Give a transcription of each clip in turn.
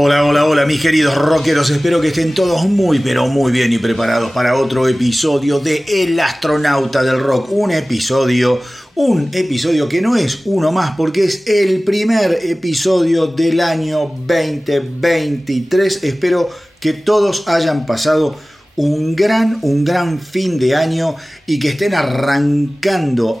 Hola, hola, hola, mis queridos rockeros. Espero que estén todos muy, pero muy bien y preparados para otro episodio de El astronauta del rock. Un episodio, un episodio que no es uno más porque es el primer episodio del año 2023. Espero que todos hayan pasado un gran, un gran fin de año y que estén arrancando,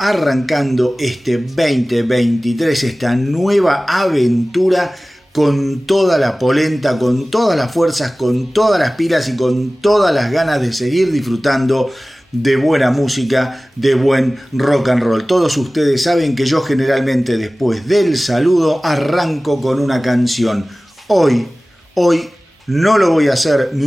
arrancando este 2023, esta nueva aventura con toda la polenta, con todas las fuerzas, con todas las pilas y con todas las ganas de seguir disfrutando de buena música, de buen rock and roll. Todos ustedes saben que yo generalmente después del saludo arranco con una canción. Hoy, hoy no lo voy a hacer, me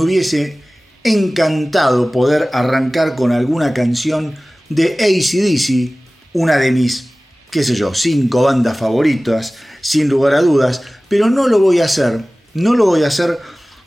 hubiese encantado poder arrancar con alguna canción de ACDC, una de mis, qué sé yo, cinco bandas favoritas, sin lugar a dudas, pero no lo voy a hacer, no lo voy a hacer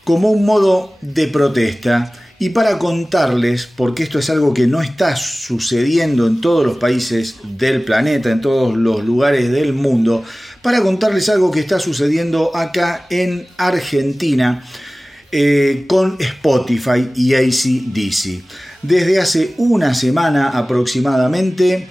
como un modo de protesta y para contarles, porque esto es algo que no está sucediendo en todos los países del planeta, en todos los lugares del mundo, para contarles algo que está sucediendo acá en Argentina eh, con Spotify y ACDC. Desde hace una semana aproximadamente,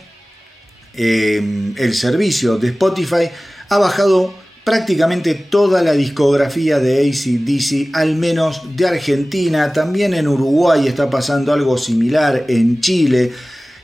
eh, el servicio de Spotify ha bajado prácticamente toda la discografía de ACDC, al menos de Argentina, también en Uruguay está pasando algo similar, en Chile.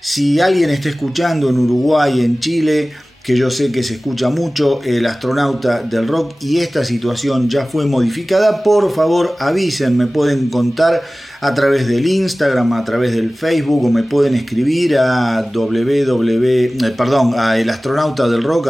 Si alguien está escuchando en Uruguay, en Chile, que yo sé que se escucha mucho, el astronauta del rock, y esta situación ya fue modificada, por favor avisen, me pueden contar a través del Instagram, a través del Facebook, o me pueden escribir a www, eh, perdón, a el astronauta del rock,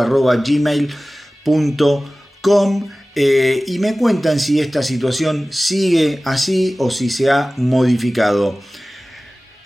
eh, y me cuentan si esta situación sigue así o si se ha modificado.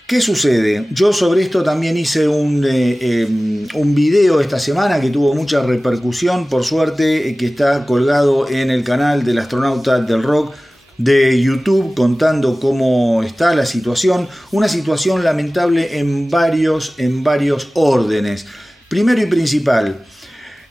¿Qué sucede? Yo sobre esto también hice un, eh, em, un, video esta semana que tuvo mucha repercusión, por suerte, eh, que está colgado en el canal del astronauta del rock de YouTube contando cómo está la situación, una situación lamentable en varios, en varios órdenes. Primero y principal,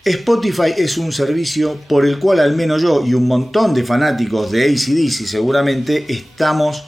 Spotify es un servicio por el cual al menos yo y un montón de fanáticos de ACDC seguramente estamos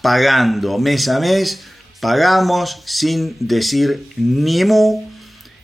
pagando mes a mes, pagamos sin decir ni mu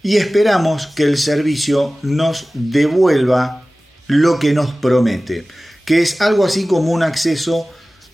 y esperamos que el servicio nos devuelva lo que nos promete, que es algo así como un acceso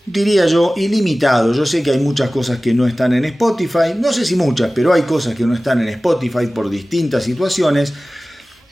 diría yo, ilimitado. Yo sé que hay muchas cosas que no están en Spotify, no sé si muchas, pero hay cosas que no están en Spotify por distintas situaciones.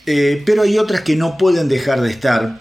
Eh, pero hay otras que no pueden dejar de estar,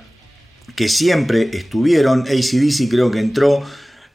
que siempre estuvieron. ACDC creo que entró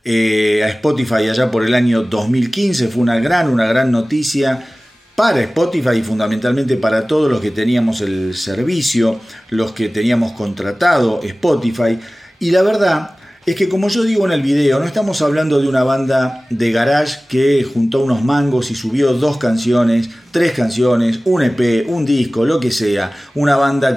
eh, a Spotify allá por el año 2015, fue una gran, una gran noticia para Spotify y fundamentalmente para todos los que teníamos el servicio, los que teníamos contratado Spotify. Y la verdad es que como yo digo en el video, no estamos hablando de una banda de garage que juntó unos mangos y subió dos canciones, tres canciones, un EP, un disco, lo que sea. Una banda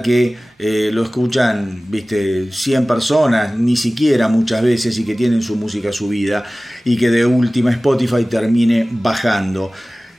que eh, lo escuchan, viste, 100 personas, ni siquiera muchas veces, y que tienen su música subida, y que de última Spotify termine bajando.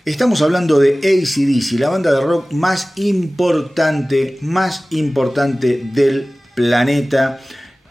Estamos hablando de ACDC, la banda de rock más importante, más importante del planeta.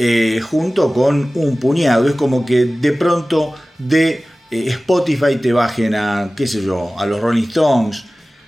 Eh, junto con un puñado. Es como que de pronto de eh, Spotify te bajen a, qué sé yo, a los Rolling Stones,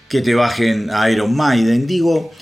que te bajen a Iron Maiden. Digo,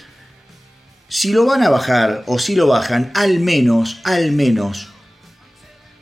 si lo van a bajar o si lo bajan, al menos, al menos,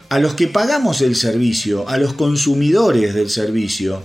a los que pagamos el servicio, a los consumidores del servicio,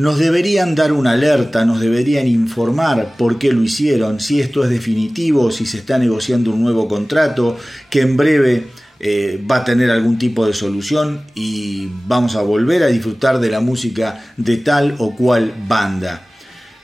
nos deberían dar una alerta, nos deberían informar por qué lo hicieron, si esto es definitivo, si se está negociando un nuevo contrato, que en breve eh, va a tener algún tipo de solución y vamos a volver a disfrutar de la música de tal o cual banda.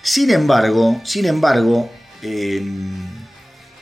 Sin embargo, sin embargo, em,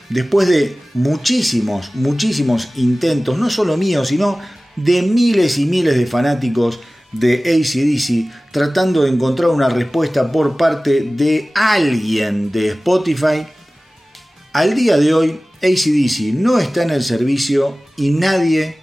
después de muchísimos, muchísimos intentos, no solo míos, sino de miles y miles de fanáticos de ACDC tratando de encontrar una respuesta por parte de alguien de Spotify. Al día de hoy, ACDC no está en el servicio y nadie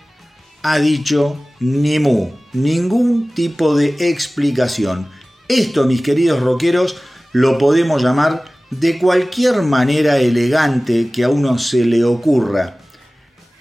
ha dicho ni mu, ningún tipo de explicación. Esto, mis queridos rockeros, lo podemos llamar de cualquier manera elegante que a uno se le ocurra.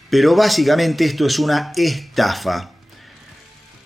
Pero básicamente esto es una estafa.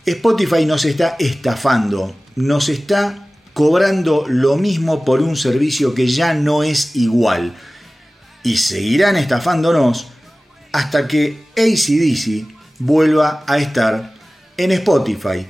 Spotify nos está estafando, nos está cobrando lo mismo por un servicio que ya no es igual. Y seguirán estafándonos hasta que ACDC vuelva a estar en Spotify.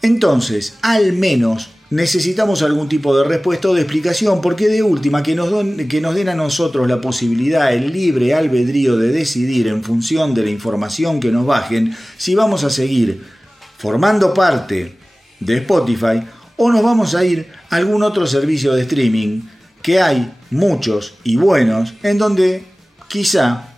Entonces, al menos necesitamos algún tipo de respuesta o de explicación, porque de última, que nos, que nos den a nosotros la posibilidad, el libre albedrío de decidir en función de la información que nos bajen, si vamos a seguir formando parte de Spotify o nos vamos a ir a algún otro servicio de streaming, que hay muchos y buenos, en donde quizá,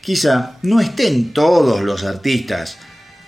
quizá no estén todos los artistas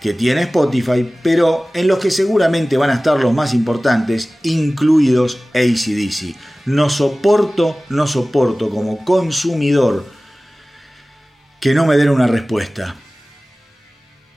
que tiene Spotify, pero en los que seguramente van a estar los más importantes, incluidos ACDC. No soporto, no soporto como consumidor que no me den una respuesta.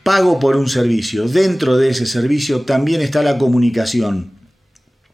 Pago por un servicio. Dentro de ese servicio también está la comunicación.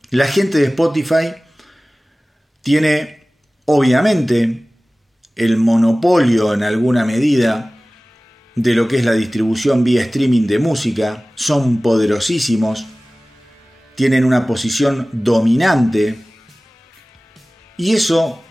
La gente de Spotify tiene, obviamente, el monopolio en alguna medida de lo que es la distribución vía streaming de música, son poderosísimos, tienen una posición dominante y eso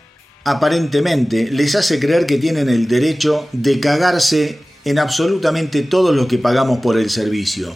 aparentemente les hace creer que tienen el derecho de cagarse en absolutamente todo lo que pagamos por el servicio.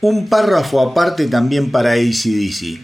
Un párrafo aparte también para ACDC,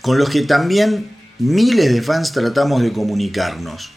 con los que también miles de fans tratamos de comunicarnos.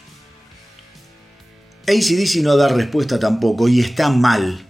ACDC no da respuesta tampoco y está mal.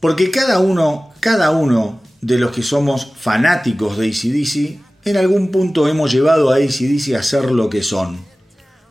Porque cada uno, cada uno de los que somos fanáticos de ACDC, en algún punto hemos llevado a ACDC a ser lo que son.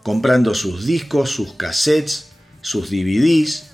Comprando sus discos, sus cassettes, sus DVDs,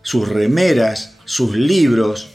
sus remeras, sus libros,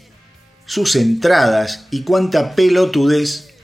sus entradas y cuánta pelotudez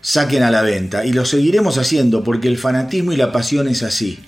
saquen a la venta. Y lo seguiremos haciendo porque el fanatismo y la pasión es así.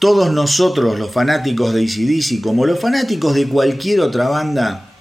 Todos nosotros, los fanáticos de ACDC, como los fanáticos de cualquier otra banda,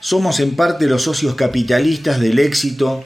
somos en parte los socios capitalistas del éxito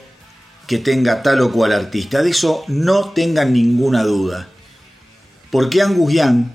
que tenga tal o cual artista. De eso no tengan ninguna duda. Porque Angus Young,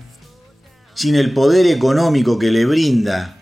sin el poder económico que le brinda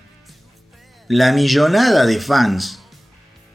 la millonada de fans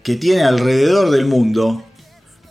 que tiene alrededor del mundo,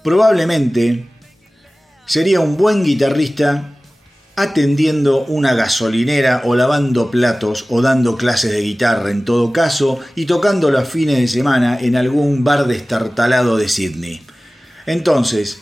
probablemente sería un buen guitarrista atendiendo una gasolinera o lavando platos o dando clases de guitarra en todo caso y tocando los fines de semana en algún bar destartalado de Sydney. Entonces,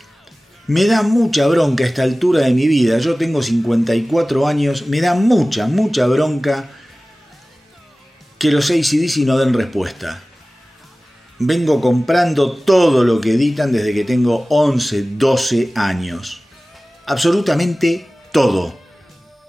me da mucha bronca a esta altura de mi vida, yo tengo 54 años, me da mucha, mucha bronca que los ACDC no den respuesta vengo comprando todo lo que editan desde que tengo 11, 12 años. Absolutamente todo.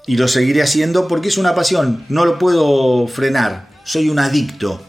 Y lo seguiré haciendo porque es una pasión, no lo puedo frenar, soy un adicto.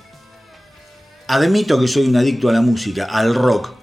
Admito que soy un adicto a la música, al rock,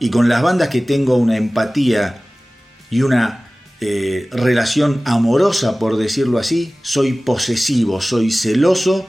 y con las bandas que tengo una empatía y una eh, relación amorosa, por decirlo así, soy posesivo, soy celoso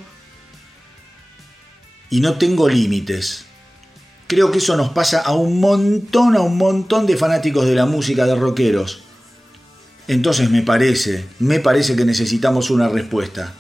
y no tengo límites. Creo que eso nos pasa a un montón, a un montón de fanáticos de la música de rockeros. Entonces me parece, me parece que necesitamos una respuesta.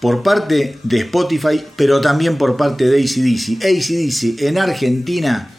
Por parte de Spotify, pero también por parte de ACDC. ACDC en Argentina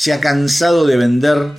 se ha cansado de vender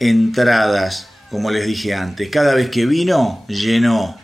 entradas, como les dije antes. Cada vez que vino, llenó.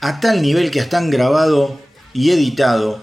A tal nivel que hasta grabado y editado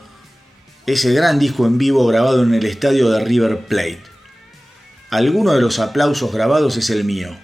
ese gran disco en vivo grabado en el estadio de River Plate. Alguno de los aplausos grabados es el mío.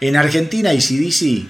En Argentina y CDC,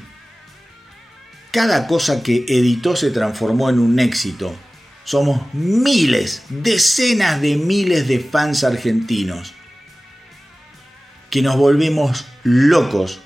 cada cosa que editó se transformó en un éxito. Somos miles, decenas de miles de fans argentinos que nos volvemos locos.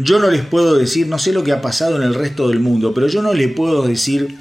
Yo no les puedo decir, no sé lo que ha pasado en el resto del mundo, pero yo no les puedo decir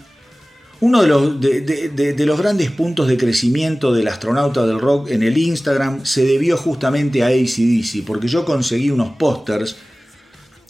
uno de los, de, los, grandes puntos de crecimiento del astronauta del rock en el Instagram se debió justamente a ACDC, porque yo conseguí unos pósters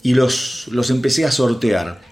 y los empecé a sortear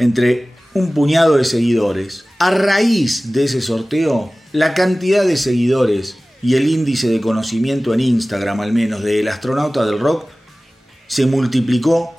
entre un puñado de seguidores. A raíz de ese sorteo, la cantidad de seguidores y el índice de conocimiento en Instagram al menos del astronauta del rock se multiplicó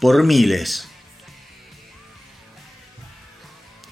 por miles.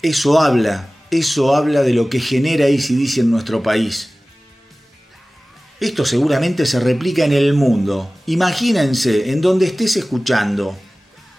Eso habla, eso habla de lo que genera ACDC en nuestro país. Esto seguramente se replica en el mundo. Imagínense, en donde estés escuchando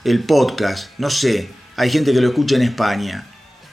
el podcast, no sé, hay gente que lo escucha en España,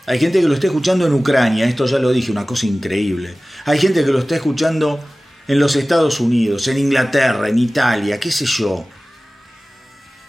hay gente que lo está escuchando en Ucrania, esto ya lo dije, una cosa increíble. Hay gente que lo está escuchando en los Estados Unidos, en Inglaterra, en Italia, qué sé yo,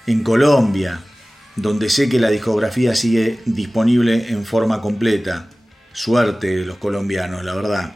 en Colombia, donde sé que la discografía sigue disponible en forma completa. Suerte los colombianos, la verdad.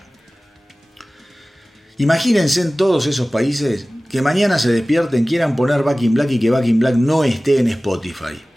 Imagínense en todos esos países que mañana se despierten, quieran poner Back Black y que Back Black no esté en Spotify.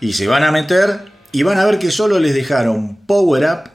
Y se van a meter y van a ver que solo les dejaron Power Up,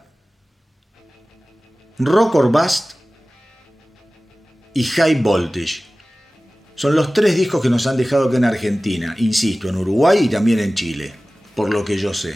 Rock or Bust y High Voltage. Son los tres discos que nos han dejado acá en Argentina, insisto, en Uruguay y también en Chile, por lo que yo sé.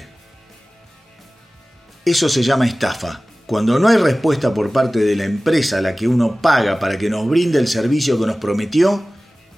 Eso se llama estafa. Cuando no hay respuesta por parte de la empresa a la que uno paga para que nos brinde el servicio que nos prometió,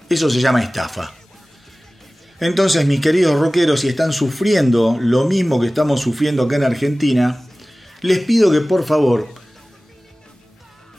eso se llama estafa. Entonces, mis queridos rockeros, si están sufriendo lo mismo que estamos sufriendo acá en Argentina, les pido que por favor,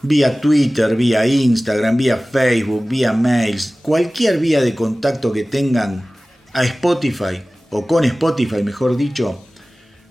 vía Twitter, vía Instagram, vía Facebook, vía mails, cualquier vía de contacto que tengan a Spotify, o con Spotify mejor dicho,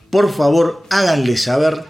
por favor háganle saber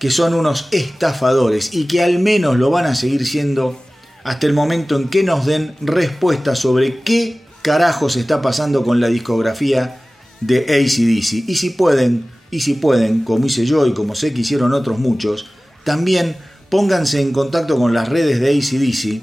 que son unos estafadores y que al menos lo van a seguir siendo hasta el momento en que nos den respuesta sobre qué carajos está pasando con la discografía de ACDC. Y si pueden, y si pueden, como hice yo y como sé que hicieron otros muchos, también pónganse en contacto con las redes de ACDC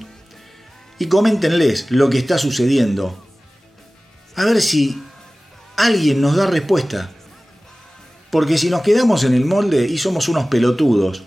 y coméntenles lo que está sucediendo. A ver si alguien nos da respuesta. Porque si nos quedamos en el molde y somos unos pelotudos,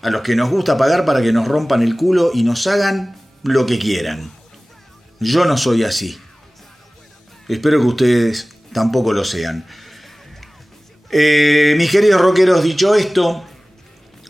a los que nos gusta pagar para que nos rompan el culo y nos hagan lo que quieran. Yo no soy así. Espero que ustedes tampoco lo sean. Eh, mis queridos rockeros, dicho esto,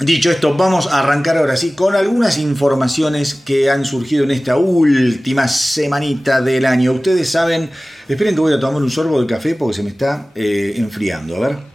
dicho esto, vamos a arrancar ahora sí con algunas informaciones que han surgido en esta última semanita del año. Ustedes saben, esperen que voy a tomar un sorbo de café porque se me está eh, enfriando. A ver.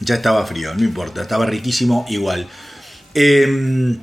Ya estaba frío, no importa, estaba riquísimo igual. Em,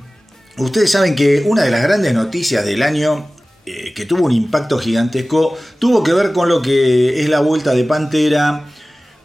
ustedes saben que una de las grandes noticias del año eh, que tuvo un impacto gigantesco tuvo que ver con lo que es la vuelta de Pantera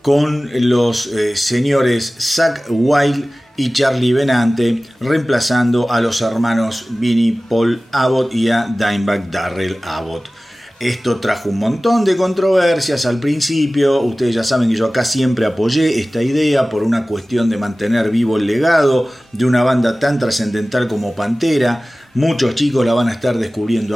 con los eh, señores Zack Wild y Charlie Benante reemplazando a los hermanos Vinnie Paul Abbott y a Dimebag Darrell Abbott. Esto trajo un montón de controversias al principio. Ustedes ya saben que yo acá siempre apoyé esta idea por una cuestión de mantener vivo el legado de una banda tan trascendental como Pantera. Muchos chicos la van a estar descubriendo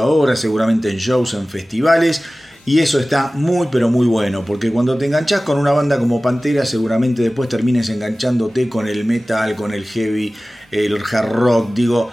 ahora, seguramente en shows, en festivales. Y eso está muy pero muy bueno, porque cuando te enganchas con una banda como Pantera, seguramente después termines enganchándote con el metal, con el heavy, el hard rock. Digo,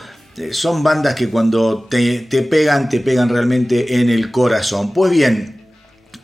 son bandas que cuando te, pegan, te pegan realmente en el corazón. Pues bien,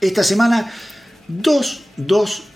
esta semana dos,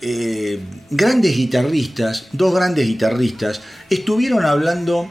eh, grandes guitarristas, dos grandes guitarristas, estuvieron hablando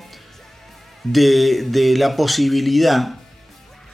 de, de la posibilidad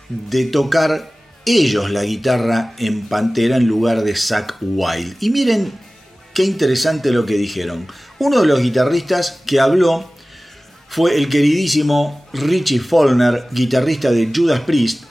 de tocar ellos la guitarra en Pantera en lugar de Zack Wild. Y miren qué interesante lo que dijeron. Uno de los guitarristas que habló fue el queridísimo Richie Follner, guitarrista de Judas Priest,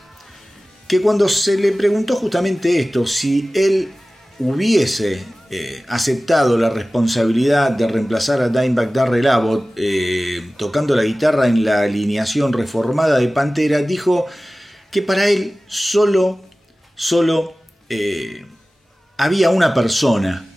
que cuando se le preguntó justamente esto, si él hubiese eh, aceptado la responsabilidad de reemplazar a Dimebag Darrell Abbott eh, tocando la guitarra en la alineación reformada de Pantera, dijo que para él solo, solo eh, había una persona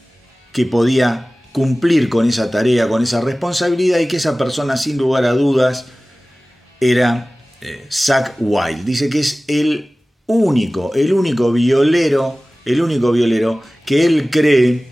que podía cumplir con esa tarea, con esa responsabilidad y que esa persona sin lugar a dudas era eh, Zach Wild. Dice que es el único, el único violero, el único violero que él cree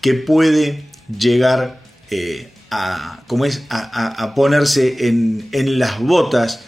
que puede llegar eh, a, es, a, ponerse en, las botas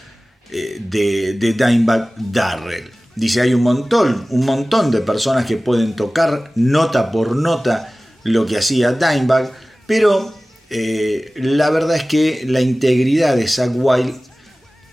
eh, de, de Dimebag Darrell. Dice, hay un montón, un montón de personas que pueden tocar nota por nota lo que hacía Dimebag, pero eh, la verdad es que la integridad de Zack Wild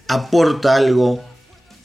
aporta algo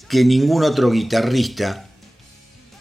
que ningún otro guitarrista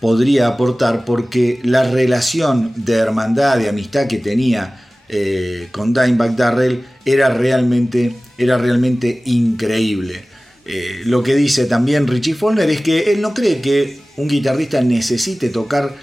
podría aportar porque la relación de hermandad, de amistad que tenía eh, con Dimebag Darrell era realmente, era realmente increíble. Eh, lo que dice también Richie Follner es que él no cree que un guitarrista necesite tocar,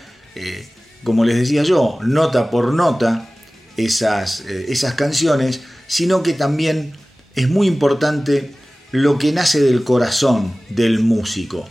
como les decía yo, nota por nota esas, esas canciones, sino que también es muy importante lo que nace del corazón del músico.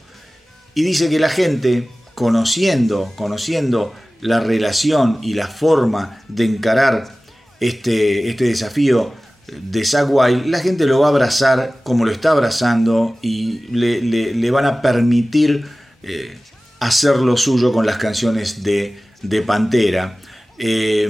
Y dice que la gente conociendo, conociendo la relación y la forma de encarar este, este desafío de Zack la gente lo va a abrazar como lo está abrazando y le, van a permitir eh, hacer lo suyo con las canciones de, Pantera. Eh,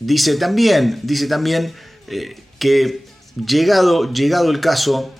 dice también, dice también eh, que llegado, llegado el caso,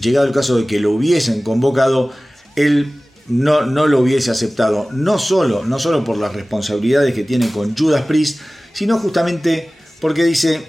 llegado el caso de que lo hubiesen convocado, él no, no lo hubiese aceptado, no solo, no solo por las responsabilidades que tiene con Judas Priest, sino justamente porque dice,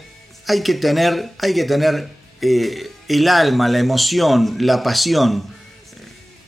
hay que tener, hay que tener eh, el alma, la emoción, la pasión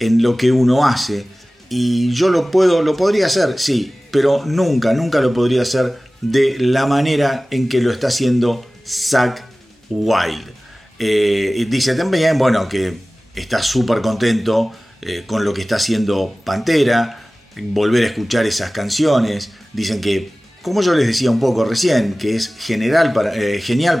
en lo que uno hace. Y yo lo puedo, lo podría hacer, sí, pero nunca, nunca lo podría hacer de la manera en que lo está haciendo Zack Wild. Eh, dice también, bueno, que está súper contento eh, con lo que está haciendo Pantera, volver a escuchar esas canciones. Dicen que, como yo les decía un poco recién, que es general para, eh, genial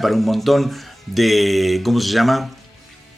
para un montón de, ¿cómo se llama?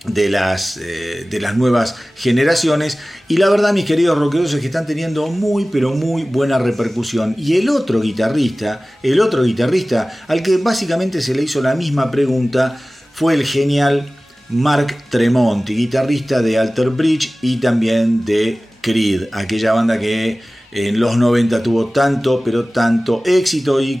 De las, eh, de las nuevas generaciones. Y la verdad, mis queridos rockeros, es que están teniendo muy, pero muy buena repercusión. Y el otro guitarrista, el otro guitarrista, al que básicamente se le hizo la misma pregunta, fue el genial Mark Tremonti, guitarrista de Alter Bridge y también de Creed, aquella banda que en los 90 tuvo tanto, pero tanto éxito y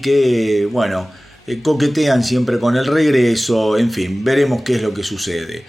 que, bueno, eh, coquetean siempre con el regreso, en fin, veremos qué es lo que sucede.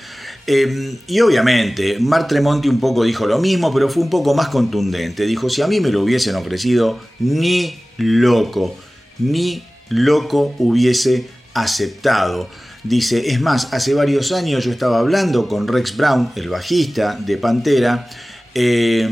Em, y obviamente, Mark Tremonti un poco dijo lo mismo, pero fue un poco más contundente. Dijo, si a mí me lo hubiesen ofrecido, ni loco, ni loco hubiese aceptado. Dice, es más, hace varios años yo estaba hablando con Rex Brown, el bajista de Pantera, eh,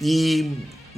y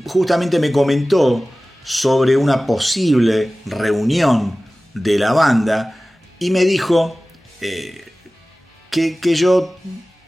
justamente me comentó sobre una posible reunión de la banda y me dijo eh, que, yo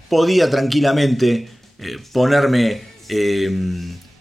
podía tranquilamente eh, ponerme,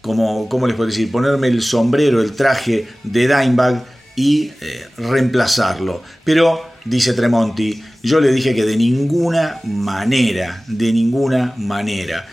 como, ¿cómo les puedo decir? Ponerme el sombrero, el traje de Dimebag y reemplazarlo. Pero dice Tremonti, yo le dije que de ninguna manera, de ninguna manera.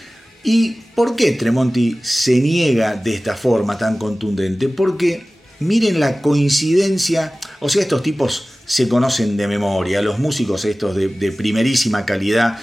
¿Y por qué Tremonti se niega de esta forma tan contundente? Porque miren la coincidencia, o sea, estos tipos se conocen de memoria, los músicos estos de, primerísima calidad,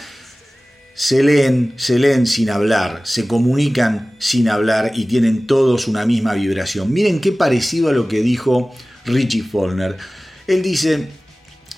se leen, se leen sin hablar, se comunican sin hablar y tienen todos una misma vibración. Miren qué parecido a lo que dijo Richie Follner. Él dice,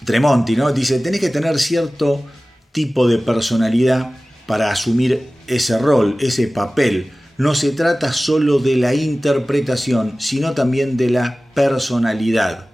Tremonti, ¿no? Dice, tenés que tener cierto tipo de personalidad para asumir ese rol, ese papel. No se trata solo de la interpretación, sino también de la personalidad.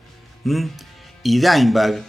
Y Dimebag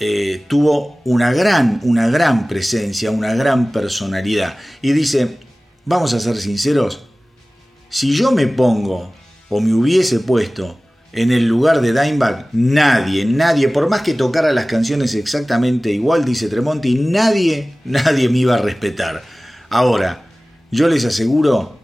eh, tuvo una gran, una gran presencia, una gran personalidad. Y dice, vamos a ser sinceros, si yo me pongo o me hubiese puesto en el lugar de Dimebag, nadie, nadie, por más que tocara las canciones exactamente igual, dice Tremonti, nadie, nadie me iba a respetar. Ahora, yo les aseguro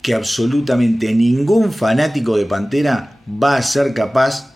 que absolutamente ningún fanático de Pantera va a ser capaz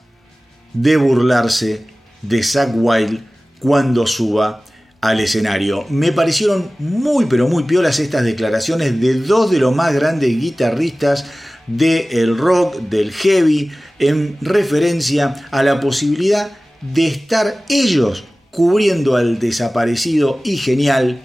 de burlarse de Zack Wild cuando suba al escenario. Me parecieron muy pero muy piolas estas declaraciones de dos de los más grandes guitarristas del rock, del heavy, en referencia a la posibilidad de estar ellos cubriendo al desaparecido y genial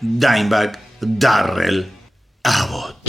Dimebag Darrell Abbott.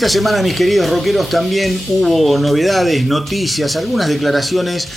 Esta semana, mis queridos rockeros, también hubo novedades, noticias, algunas declaraciones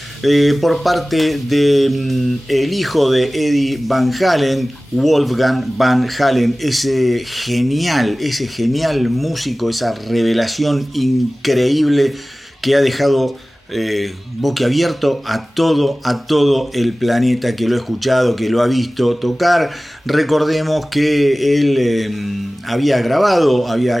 eh, por parte del mm, hijo de Eddie Van Halen, Wolfgang Van Halen, ese genial, ese genial músico, esa revelación increíble que ha dejado eh, boquiabierto a todo, a todo el planeta que lo ha escuchado, que lo ha visto tocar. Recordemos que él em, había grabado, había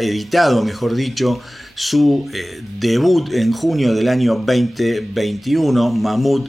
editado, mejor dicho, su eh, debut en junio del año 2021, Mammoth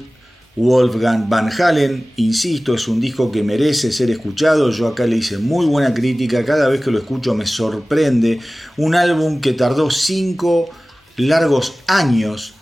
Wolfgang Van Halen, insisto, es un disco que merece ser escuchado, yo acá le hice muy buena crítica, cada vez que lo escucho me sorprende, un álbum que tardó cinco largos años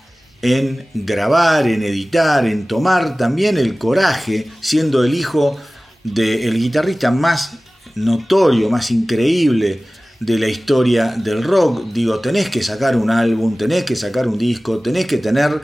en grabar, en editar, en tomar también el coraje, siendo el hijo del guitarrista más notorio, más increíble de la historia del rock. Digo, tenés que sacar un álbum, tenés que sacar un disco, tenés que tener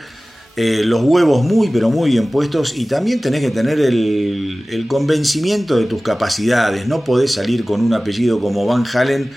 eh, los huevos muy, pero muy bien puestos y también tenés que tener el, convencimiento de tus capacidades. No podés salir con un apellido como Van Halen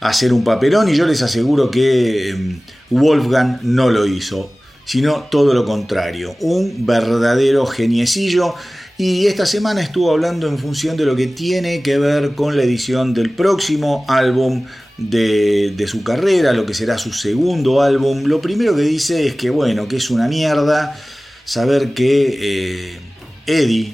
a hacer un papelón y yo les aseguro que em, Wolfgang no lo hizo sino todo lo contrario, un verdadero geniecillo. Y esta semana estuvo hablando en función de lo que tiene que ver con la edición del próximo álbum de, su carrera, lo que será su segundo álbum. Lo primero que dice es que, bueno, que es una mierda saber que eh, Eddie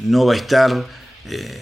no va a estar eh,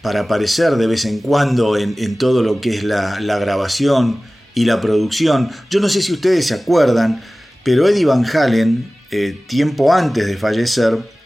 para aparecer de vez en cuando en, todo lo que es la, grabación y la producción. Yo no sé si ustedes se acuerdan, pero Eddie Van Halen, eh, tiempo antes de fallecer,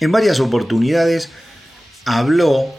en varias oportunidades habló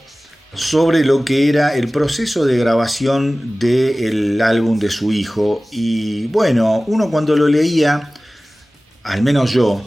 sobre lo que era el proceso de grabación del álbum de su hijo. Y bueno, uno cuando lo leía, al menos yo,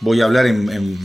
voy a hablar en,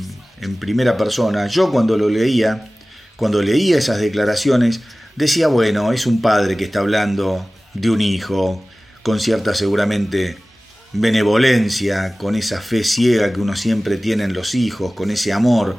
primera persona, yo cuando lo leía, cuando leía esas declaraciones, decía, bueno, es un padre que está hablando de un hijo, con cierta seguramente benevolencia, con esa fe ciega que uno siempre tiene en los hijos, con ese amor.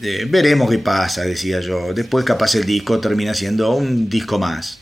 Eh, veremos qué pasa, decía yo. Después capaz el disco termina siendo un disco más.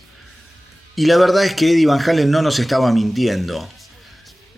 Y la verdad es que Eddie Van Halen no nos estaba mintiendo.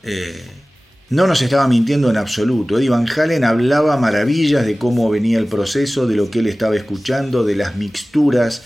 Eh, no nos estaba mintiendo en absoluto. Eddie Van Halen hablaba maravillas de cómo venía el proceso, de lo que él estaba escuchando, de las mixturas,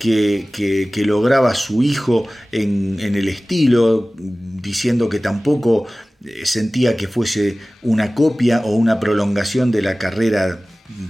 que, lograba su hijo en, el estilo, diciendo que tampoco eh, sentía que fuese una copia o una prolongación de la carrera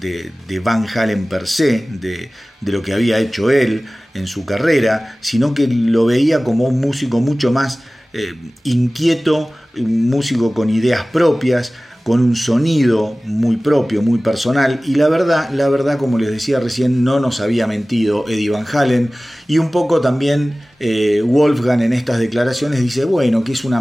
de, Van Halen per se, de, lo que había hecho él en su carrera, sino que lo veía como un músico mucho más eh, inquieto, un músico con ideas propias, con un sonido muy propio, muy personal y la verdad, la verdad como les decía recién no nos había mentido Eddie Van Halen y un poco también eh, Wolfgang en estas declaraciones dice bueno que es una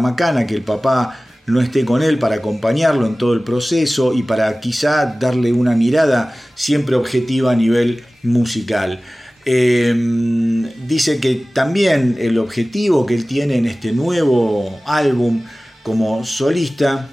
macana que el papá no esté con él para acompañarlo en todo el proceso y para quizá darle una mirada siempre objetiva a nivel musical. Em, dice que también el objetivo que él tiene en este nuevo álbum como solista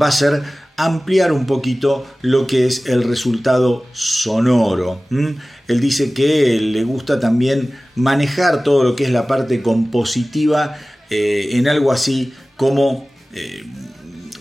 va a ser ampliar un poquito lo que es el resultado sonoro. Él dice que le gusta también manejar todo lo que es la parte compositiva eh, en algo así como, eh,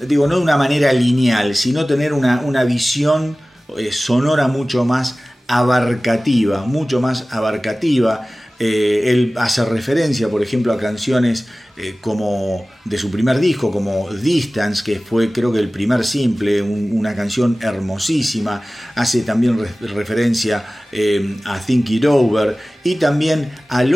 digo, no de una manera lineal, sino tener una, una visión eh, sonora mucho más abarcativa, mucho más abarcativa. Él hace referencia, por ejemplo, a canciones eh, como de su primer disco, como Distance, que fue creo que el primer simple, una canción hermosísima, hace también referencia eh, a Think It Over y también al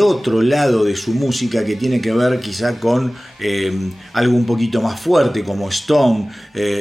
otro lado de su música que tiene que ver quizá con eh, algo un poquito más fuerte como Stone,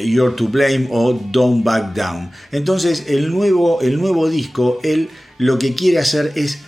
You're to Blame o Don't Back Down. Entonces el nuevo, el nuevo disco, él lo que quiere hacer es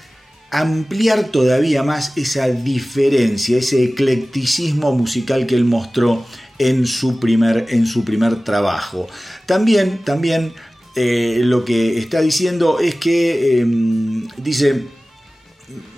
ampliar todavía más esa diferencia, ese eclecticismo musical que él mostró en su primer, en su primer trabajo. También, también eh, lo que está diciendo es que, em, dice,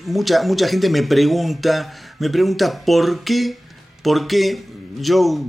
mucha, mucha gente me pregunta, me pregunta por qué, por qué yo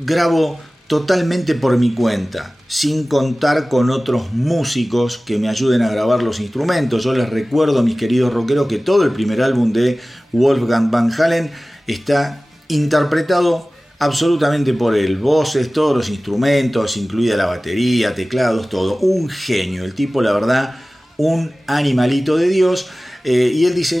grabo totalmente por mi cuenta, sin contar con otros músicos que me ayuden a grabar los instrumentos. Yo les recuerdo, mis queridos rockeros, que todo el primer álbum de Wolfgang Van Halen está interpretado absolutamente por él. Voces, todos los instrumentos, incluida la batería, teclados, todo. Un genio, el tipo, la verdad, un animalito de Dios. Eh, y él dice,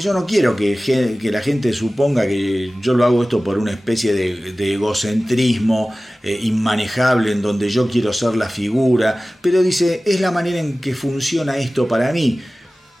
yo no quiero que, que, la gente suponga que yo lo hago esto por una especie de, egocentrismo eh, inmanejable en donde yo quiero ser la figura, pero dice, es la manera en que funciona esto para mí.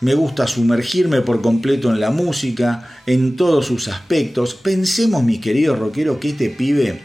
Me gusta sumergirme por completo en la música, en todos sus aspectos. Pensemos, mis queridos rockeros, que este pibe,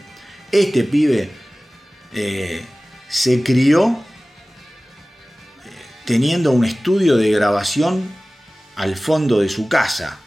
este pibe, eh, se crió teniendo un estudio de grabación al fondo de su casa.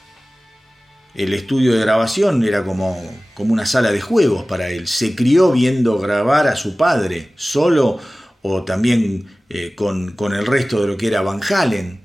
El estudio de grabación era como, como una sala de juegos para él. Se crió viendo grabar a su padre, solo o también eh, con, el resto de lo que era Van Halen.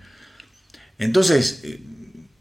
Entonces, eh,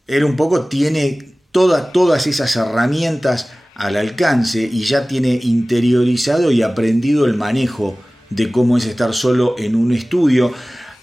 él un poco tiene todas esas herramientas al alcance y ya tiene interiorizado y aprendido el manejo de cómo es estar solo en un estudio.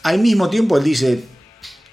Al mismo tiempo, él dice,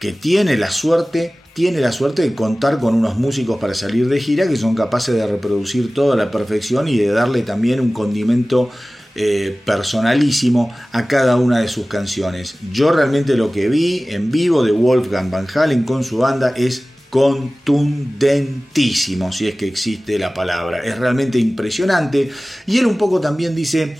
que tiene la suerte, tiene la suerte de contar con unos músicos para salir de gira que son capaces de reproducir toda la perfección y de darle también un condimento eh, personalísimo a cada una de sus canciones. Yo realmente lo que vi en vivo de Wolfgang Van Halen con su banda es contundentísimo, si es que existe la palabra. Es realmente impresionante. Y él un poco también dice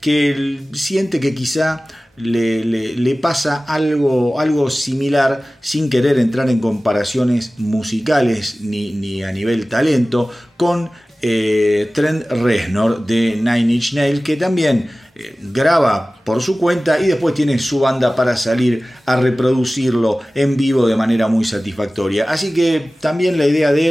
que siente que quizá le, pasa algo, algo similar sin querer entrar en comparaciones musicales ni, ni a nivel talento con eh, Trent Reznor de Nine Inch Nails que también eh, graba por su cuenta y después tiene su banda para salir a reproducirlo en vivo de manera muy satisfactoria. Así que también la idea de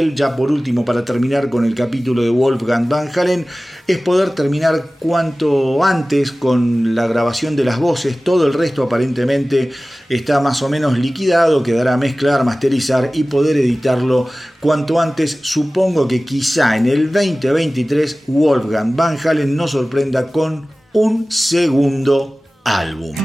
él, ya por último para terminar con el capítulo de Wolfgang Van Halen, es poder terminar cuanto antes con la grabación de las voces. Todo el resto aparentemente está más o menos liquidado, quedará mezclar, masterizar y poder editarlo cuanto antes. Supongo que quizá en el 2023 Wolfgang Van Halen nos sorprenda con un segundo álbum.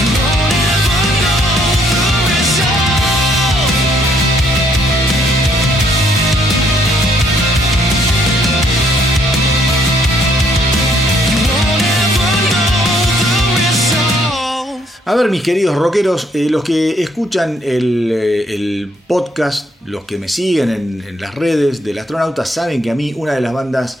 Queridos rockeros, eh, los que escuchan el, podcast, los que me siguen en, las redes del astronauta, saben que a mí una de las bandas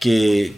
que,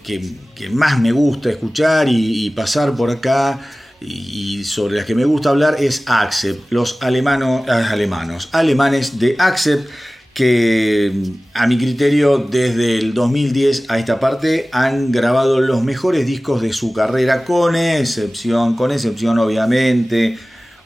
más me gusta escuchar y, pasar por acá y, sobre las que me gusta hablar es Accept, los alemanos, ah, alemanos, alemanes de Accept que a mi criterio desde el 2010 a esta parte han grabado los mejores discos de su carrera con excepción, con excepción obviamente,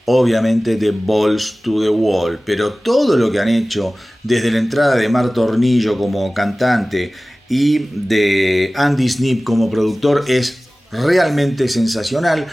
obviamente de Balls to the Wall, pero todo lo que han hecho desde la entrada de Mar Tornillo como cantante y de Andy Snip como productor es realmente sensacional.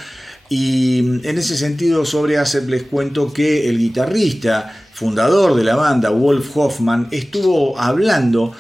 Y en ese sentido sobre Acep les cuento que el guitarrista fundador de la banda, Wolf Hoffman, estuvo hablando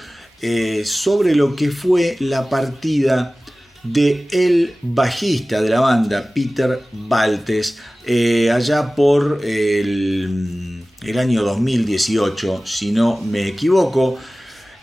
eh, sobre lo que fue la partida de el bajista de la banda, Peter Baltes, eh, allá por el, el, año 2018, si no me equivoco.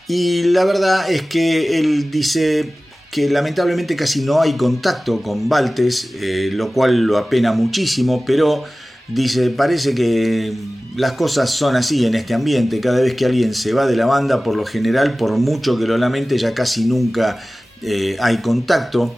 Y la verdad es que él dice que lamentablemente casi no hay contacto con Baltes, eh, lo cual lo apena muchísimo, pero dice, parece que las cosas son así en este ambiente, cada vez que alguien se va de la banda, por lo general, por mucho que lo lamente, ya casi nunca eh, hay contacto.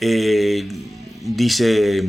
Eh, dice,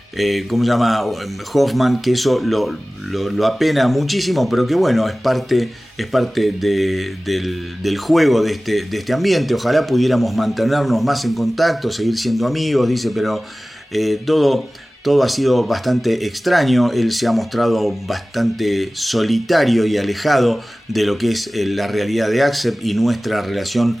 ¿cómo se llama? Hoffman, que eso lo, apena muchísimo, pero que bueno, es parte es parte del, juego de este, de este ambiente. Ojalá pudiéramos mantenernos más en contacto, seguir siendo amigos, dice, pero eh, todo, todo ha sido bastante extraño. Él se ha mostrado bastante solitario y alejado de lo que es eh, la realidad de Accept y nuestra relación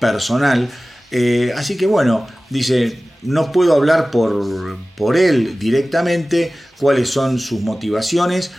personal. Eh, así que bueno, dice, no puedo hablar por, por él directamente, cuáles son sus motivaciones,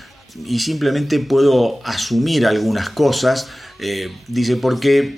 y simplemente puedo asumir algunas cosas. Eh, dice, porque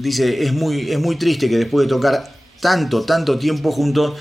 dice, es muy, es muy triste que después de tocar tanto, tanto tiempo juntos,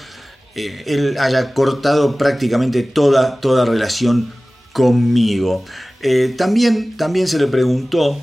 eh, él haya cortado prácticamente toda, toda relación conmigo. Eh, también, también se le preguntó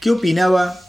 qué opinaba,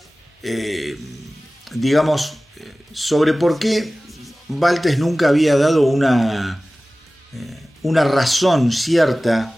digamos, sobre por qué Valtes nunca había dado una, una razón cierta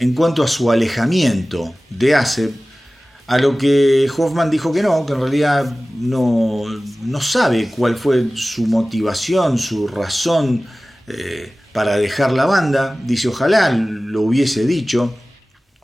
en cuanto a su alejamiento de ASEP, a lo que Hoffman dijo que no, que en realidad no, sabe cuál fue su motivación, su razón eh, para dejar la banda. Dice, ojalá lo hubiese dicho.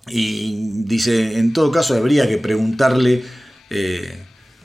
Y dice, en todo caso habría que preguntarle, eh,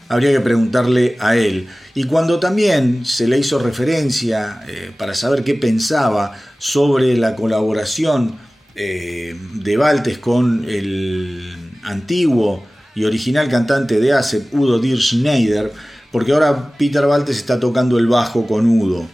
habría que preguntarle a él. Y cuando también se le hizo referencia eh, para saber qué pensaba sobre la colaboración de Valtes con el antiguo y original cantante de ASEP, Udo Dir Schneider, porque ahora Peter Valtes está tocando el bajo con Udo,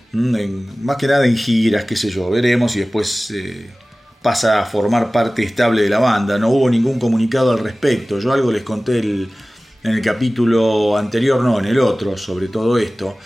más que nada en giras, qué sé yo, veremos y después eh, pasa a formar parte estable de la banda. No hubo ningún comunicado al respecto, yo algo les conté en el capítulo anterior, no, en el otro, sobre todo esto.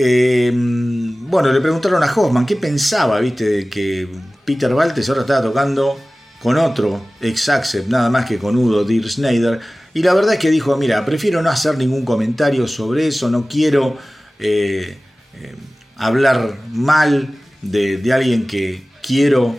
Eh, bueno, le preguntaron a Hoffman qué pensaba, viste, de que Peter Baltes ahora estaba tocando con otro ex nada más que con Udo Dir Schneider. Y la verdad es que dijo, mira, prefiero no hacer ningún comentario sobre eso, no quiero eh, eh, hablar mal de, alguien que quiero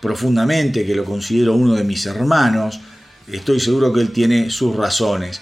profundamente, que lo considero uno de mis hermanos. Estoy seguro que él tiene sus razones.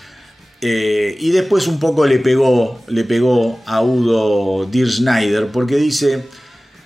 Eh, y después un poco le pegó, le pegó a Udo Dir Schneider, porque dice,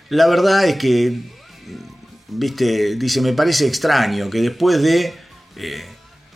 la verdad es que viste, dice, me parece extraño que después de eh,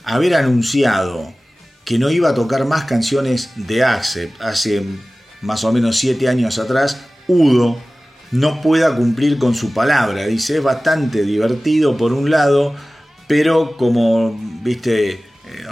haber anunciado que no iba a tocar más canciones de Accept hace más o menos siete años atrás, Udo no pueda cumplir con su palabra. Dice, es bastante divertido por un lado, pero como, viste, eh,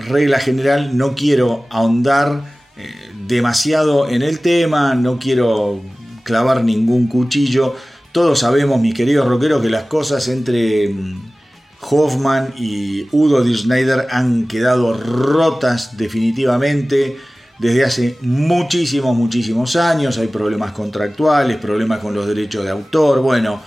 regla general, no quiero ahondar eh, demasiado en el tema, no quiero clavar ningún cuchillo todos sabemos, mis queridos rockeros, que las cosas entre mm, Hoffman y Udo Di Schneider han quedado rotas definitivamente desde hace muchísimos, muchísimos años. Hay problemas contractuales, problemas con los derechos de autor. Bueno,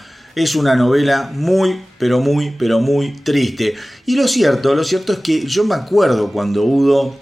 es una novela muy, pero muy, pero muy triste. Y lo cierto, lo cierto es que yo me acuerdo cuando Udo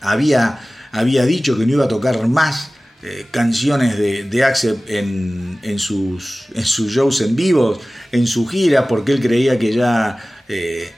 había, había dicho que no iba a tocar más eh, canciones de, de Accept en, sus, en sus shows en vivo, en su gira, porque él creía que ya eh,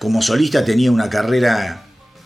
como solista tenía una carrera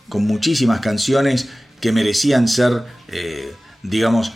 con muchísimas canciones que merecían ser, eh, digamos,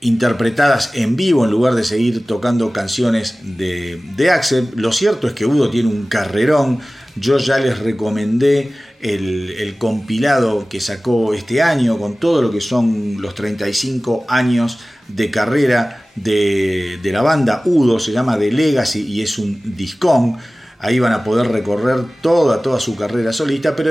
interpretadas en vivo en lugar de seguir tocando canciones de, de Accept. Lo cierto es que Udo tiene un carrerón. Yo ya les recomendé el, compilado que sacó este año con todo lo que son los 35 años de carrera de, la banda Udo, se llama The Legacy y es un discón. Ahí van a poder recorrer toda, toda su carrera solista, pero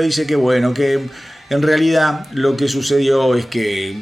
dice que bueno, que en realidad lo que sucedió es que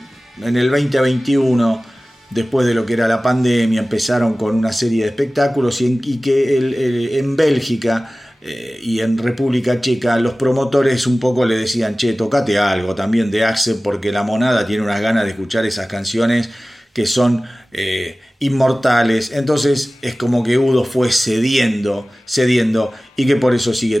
en el 2021 después de lo que era la pandemia, empezaron con una serie de espectáculos y, que en Bélgica eh, y en República Checa los promotores un poco le decían, che, tocate algo también de Axe porque la monada tiene unas ganas de escuchar esas canciones que son eh, inmortales. Entonces es como que Udo fue cediendo, cediendo y que por eso sigue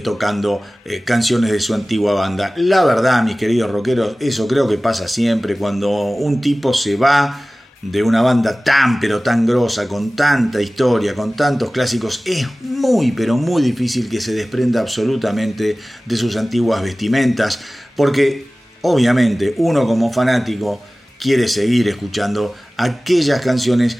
tocando eh, canciones de su antigua banda. La verdad, mis queridos rockeros, eso creo que pasa siempre cuando un tipo se va de una banda tan pero tan grosa, con tanta historia, con tantos clásicos, es muy pero muy difícil que se desprenda absolutamente de sus antiguas vestimentas, porque obviamente uno como fanático quiere seguir escuchando aquellas canciones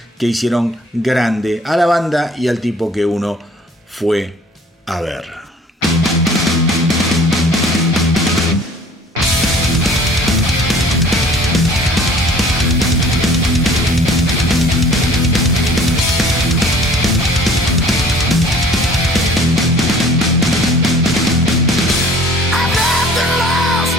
que hicieron grande a la banda y al tipo que uno fue a ver.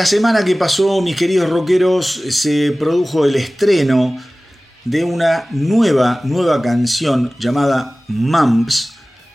La semana que pasó, mis queridos rockeros, se produjo el estreno de una nueva, nueva canción llamada Mumps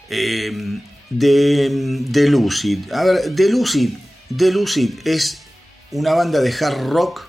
eh, de, de, Lucid. A ver, The Lucid, The Lucid es una banda de hard rock,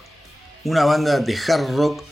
una banda de hard rock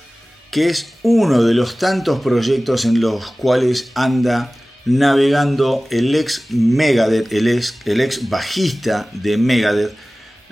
que es uno de los tantos proyectos en los cuales anda navegando el ex Megadeth, el ex, el ex bajista de Megadeth,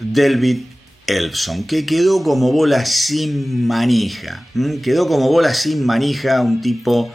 Delvid Elfson, que quedó como bola sin manija. Quedó como bola sin manija, un tipo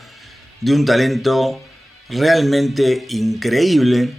de un talento realmente increíble.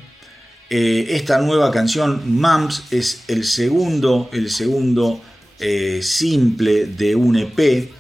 Eh, esta nueva canción, Mumps, es el segundo, el segundo eh, simple de un EP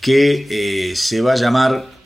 que eh, se va a llamar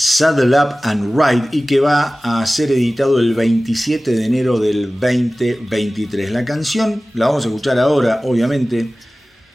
Saddle Up and Ride y que va a ser editado el 27 de enero del 2023. La canción la vamos a escuchar ahora, obviamente.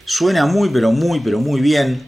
Suena muy, pero muy, pero muy bien.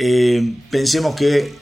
Eh, pensemos que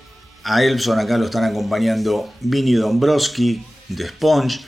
a Elson acá lo están acompañando Vinny Dombrowski de Sponge,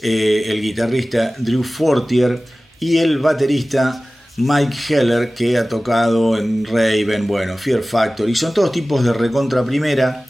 eh, el guitarrista Drew Fortier y el baterista Mike Heller que ha tocado en Raven, bueno, Fear Factory. Son todos tipos de recontra primera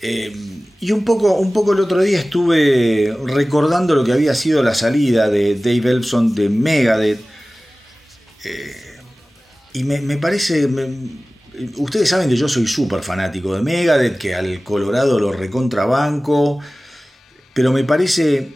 eh, y un poco, un poco el otro día estuve recordando lo que había sido la salida de Dave Elson de Megadeth. Eh, y me, parece. ustedes saben que yo soy súper fanático de Megadeth, que al Colorado lo recontrabanco. Pero me parece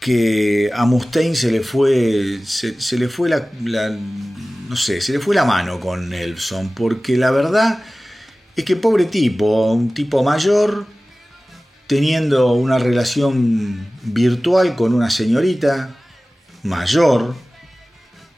que a Mustaine se le fue. Se, le fue la, la, No sé, se le fue la mano con Elson. Porque la verdad es que pobre tipo, un tipo mayor, teniendo una relación virtual con una señorita mayor,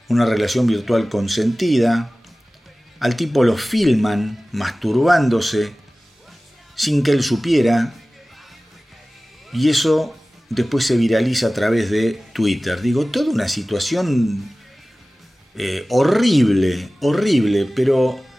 una relación virtual consentida, al tipo lo filman masturbándose sin que él supiera, y eso después se viraliza a través de Twitter. Digo, toda una situación eh, horrible, horrible, pero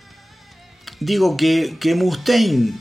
digo que, que Mustaine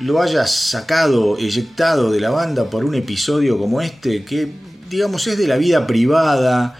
lo haya sacado, eyectado de la banda por un episodio como este, que digamos es de la vida privada,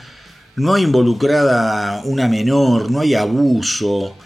no hay involucrada una menor, no hay abuso.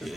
Eh,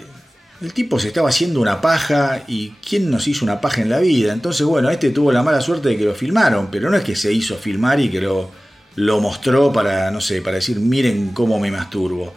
el tipo se estaba haciendo una paja y ¿quién nos hizo una paja en la vida? Entonces, bueno, este tuvo la mala suerte de que lo filmaron, pero no es que se hizo filmar y que lo, lo mostró para, no sé, para decir, miren cómo me masturbo.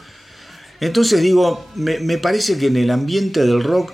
Entonces digo, me, parece que en el ambiente del rock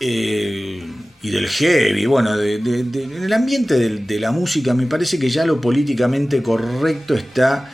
eh, y del heavy, bueno, en el ambiente de, la música, me parece que ya lo políticamente correcto está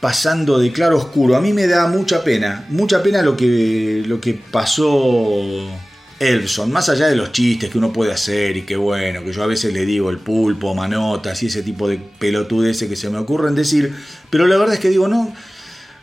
pasando de claro oscuro. A mí me da mucha pena, mucha pena lo que, lo que pasó Elson, más allá de los chistes que uno puede hacer y que bueno, que yo a veces le digo el pulpo, manotas y ese tipo de pelotudeces que se me ocurren decir, pero la verdad es que digo, no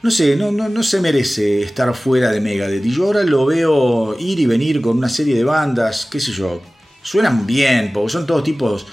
no sé, no, no, no, se merece estar fuera de Megadeth. Y yo ahora lo veo ir y venir con una serie de bandas, qué sé yo, suenan bien, porque son todos tipos,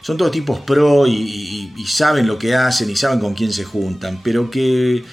son todos tipos pro y, saben lo que hacen y saben con quién se juntan, pero que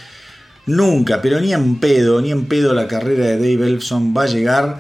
nunca, pero ni en pedo, ni en pedo la carrera de Dave Elfson va a llegar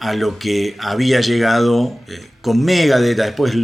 a lo que había llegado eh, con Megadeth, después,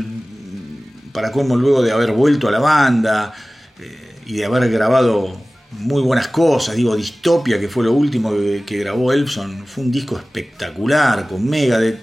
para cómo luego de haber vuelto a la banda eh, y de haber grabado muy buenas cosas, digo, Distopia, que fue lo último que, grabó Elfson, fue un disco espectacular con Megadeth.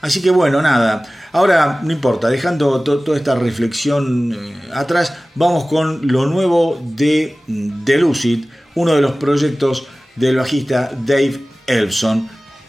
Así que bueno, nada, ahora no importa, dejando toda esta reflexión eh, atrás, vamos con lo nuevo de The Lucid, uno de los proyectos del bajista Dave Elfson,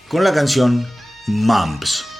con la canción Mumps.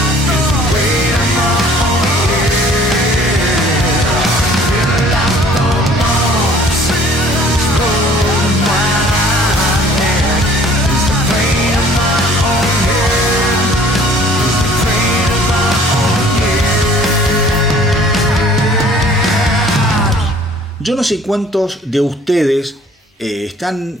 No sé cuántos de ustedes eh, están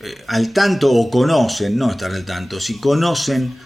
eh, al tanto o conocen, no están al tanto, si conocen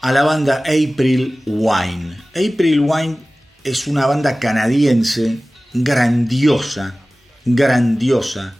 a la banda April Wine. April Wine es una banda canadiense grandiosa, grandiosa.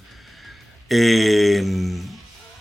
Eh,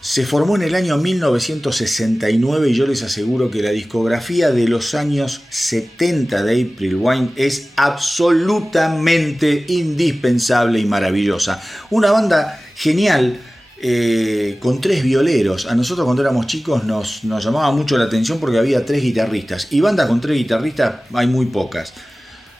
se formó en el año 1969 y yo les aseguro que la discografía de los años 70 de April Wine es absolutamente indispensable y maravillosa. Una banda genial eh, con tres violeros. A nosotros cuando éramos chicos nos, nos llamaba mucho la atención porque había tres guitarristas. Y banda con tres guitarristas hay muy pocas.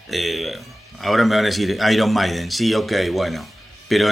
Eh, ahora me van a decir Iron Maiden. Sí, ok, bueno. Pero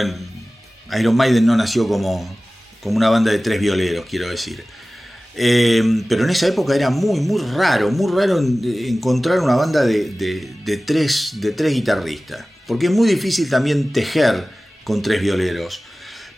Iron Maiden no nació como como una banda de tres violeros, quiero decir. Eh, pero en esa época era muy, muy raro, muy raro encontrar una banda de, tres, de tres guitarristas, porque es muy difícil también tejer con tres violeros.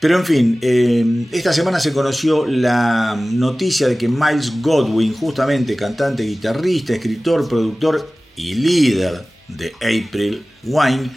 Pero en fin, eh, esta semana se conoció la noticia de que Miles Godwin, justamente cantante, guitarrista, escritor, productor y líder de April Wine,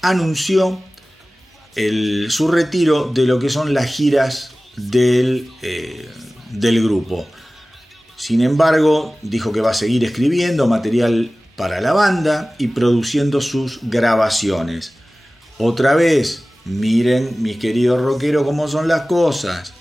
anunció su retiro de lo que son las giras del, eh, del grupo. Sin embargo, dijo que va a seguir escribiendo material para la banda y produciendo sus grabaciones. Otra vez, miren mis queridos rockeros cómo son las cosas.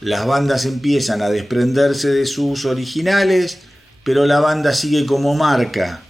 Las bandas empiezan a desprenderse de sus originales, pero la banda sigue como marca.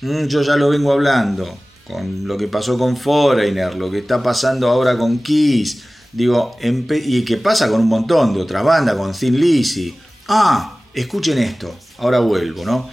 Mm, yo ya lo vengo hablando, con lo que pasó con Foreigner, lo que está pasando ahora con Kiss, Digo, ¿y qué pasa con un montón de otras bandas, con Thin Lizzy? Ah, escuchen esto, ahora vuelvo, ¿no?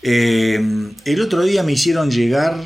Eh, el otro día me hicieron llegar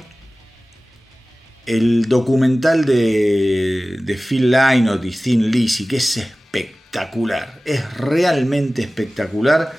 el documental de, de Phil Lynott y Thin Lizzy, que es espectacular, es realmente espectacular.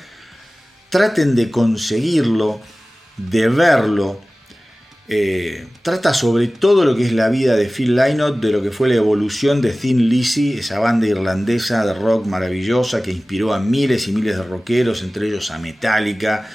Traten de conseguirlo, de verlo, eh, trata sobre todo lo que es la vida de Phil Lynott, de lo que fue la evolución de Thin Lizzy, esa banda irlandesa de rock maravillosa que inspiró a miles y miles de rockeros, entre ellos a Metallica.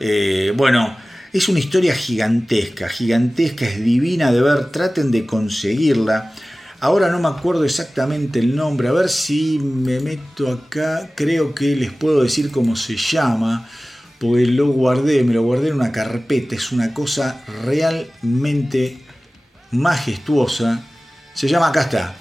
Eh, bueno, es una historia gigantesca, gigantesca, es divina de ver, traten de conseguirla. Ahora no me acuerdo exactamente el nombre, a ver si me meto acá, creo que les puedo decir cómo se llama porque lo guardé, me lo guardé en una carpeta, es una cosa realmente majestuosa. Se llama, acá está,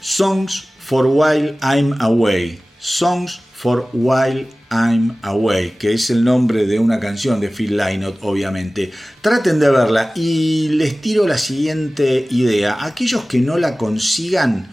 Songs for While I'm Away. Songs for While I'm Away, que es el nombre de una canción de Phil Lynott, obviamente. Traten de verla y les tiro la siguiente idea. Aquellos que no la consigan,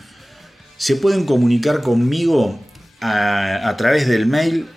se pueden comunicar conmigo a, través del mail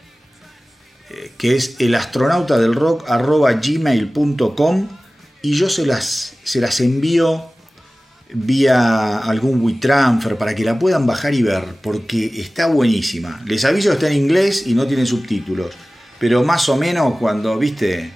que es elastronautadelrock.gmail.com y yo se las, se las envío vía algún WeTransfer para que la puedan bajar y ver, porque está buenísima. Les aviso que está en inglés y no tiene subtítulos, pero más o menos cuando, viste,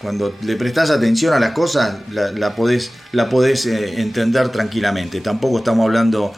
cuando le prestas atención a las cosas, la, podés, la podés eh, entender tranquilamente. Tampoco estamos hablando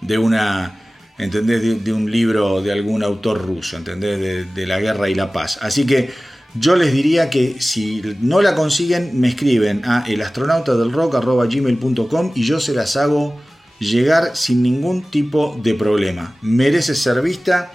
de una, ¿entendés? De, un libro de algún autor ruso, ¿entendés? De, la guerra y la paz. Así que yo les diría que si no la consiguen, me escriben a elastronautadelrock.gmail.com y yo se las hago llegar sin ningún tipo de problema. Merece ser vista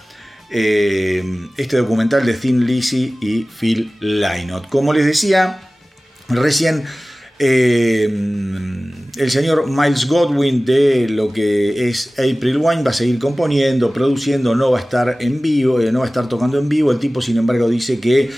eh, este documental de Thin Lizzy y Phil Lynott. Como les decía recién, eh, el señor Miles Godwin de lo que es April Wine va a seguir componiendo, produciendo, no va a estar en vivo, eh, no va a estar tocando en vivo. El tipo, sin embargo, dice que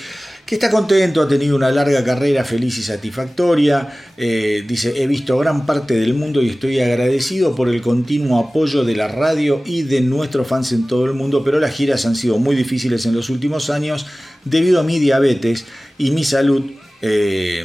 que está contento, ha tenido una larga carrera feliz y satisfactoria. Eh, dice, he visto gran parte del mundo y estoy agradecido por el continuo apoyo de la radio y de nuestros fans en todo el mundo, pero las giras han sido muy difíciles en los últimos años debido a mi diabetes y mi salud. Eh,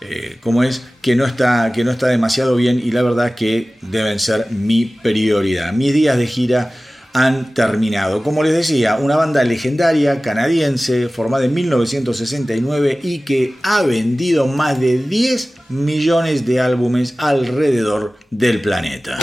eh, como es que no, está, que no está demasiado bien y la verdad que deben ser mi prioridad. Mis días de gira han terminado. Como les decía, una banda legendaria canadiense formada en 1969 y que ha vendido más de 10 millones de álbumes alrededor del planeta.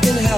Can help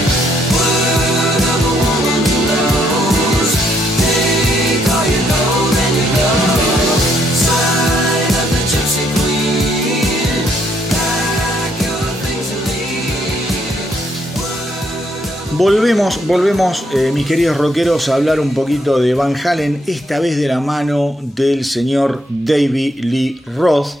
Volvemos, eh, mis queridos rockeros, a hablar un poquito de Van Halen, esta vez de la mano del señor David Lee Roth.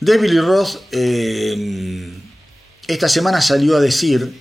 David Lee Roth eh, esta semana salió a decir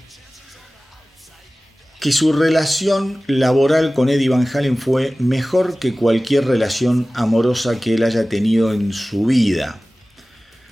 que su relación laboral con Eddie Van Halen fue mejor que cualquier relación amorosa que él haya tenido en su vida.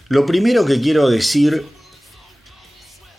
Lo primero que quiero decir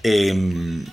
eh,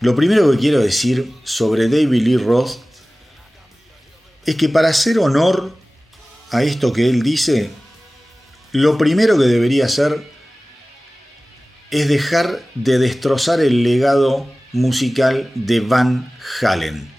lo primero que quiero decir sobre David Lee Roth es que para hacer honor a esto que él dice, lo primero que debería hacer es dejar de destrozar el legado musical de Van Halen.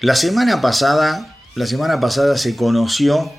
La semana pasada, la semana pasada se conoció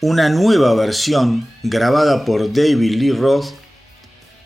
una nueva versión grabada por David Lee Roth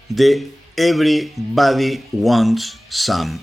de Everybody Wants Some.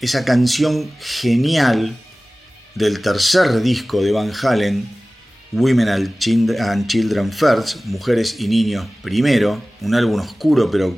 Esa canción genial del tercer disco de Van Halen, Women and Children First, Mujeres y Niños Primero, un álbum oscuro pero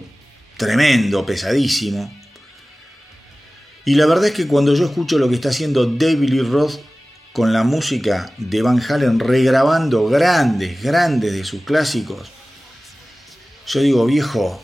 tremendo, pesadísimo. Y la verdad es que cuando yo escucho lo que está haciendo David Lee Roth con la música de Van Halen, regrabando grandes, grandes de sus clásicos, yo digo, viejo,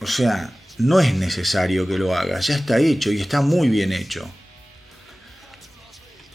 o sea, no es necesario que lo haga, ya está hecho y está muy bien hecho.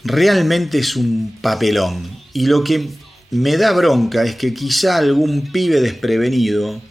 Realmente es un papelón. Y lo que me da bronca es que quizá algún pibe desprevenido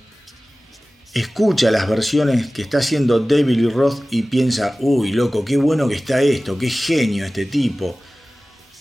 escucha las versiones que está haciendo David Lee Roth y piensa, uy, loco, qué bueno que está esto, qué genio este tipo.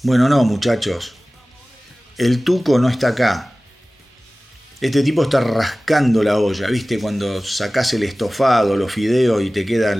Bueno, no, muchachos. El tuco no está acá. Este tipo está rascando la olla, ¿viste? Cuando sacás el estofado, los fideos y te queda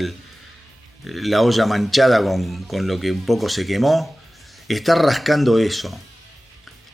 la olla manchada con, con lo que un poco se quemó. Está rascando eso.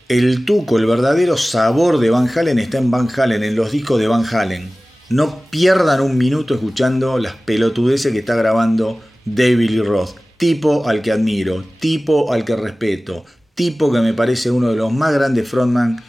El tuco, el verdadero sabor de Van Halen está en Van Halen, en los discos de Van Halen. No pierdan un minuto escuchando las pelotudeces que está grabando David Lee Roth. Tipo al que admiro, tipo al que respeto, tipo que me parece uno de los más grandes frontman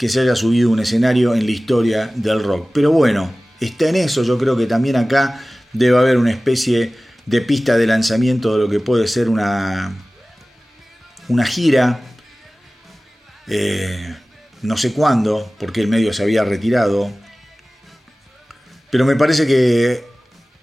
que se haya subido un escenario en la historia del rock. Pero bueno, está en eso, yo creo que también acá debe haber una especie de pista de lanzamiento de lo que puede ser una, una gira, eh, no sé cuándo, porque el medio se había retirado, pero me parece que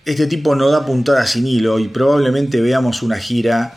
este tipo no da puntada sin hilo y probablemente veamos una gira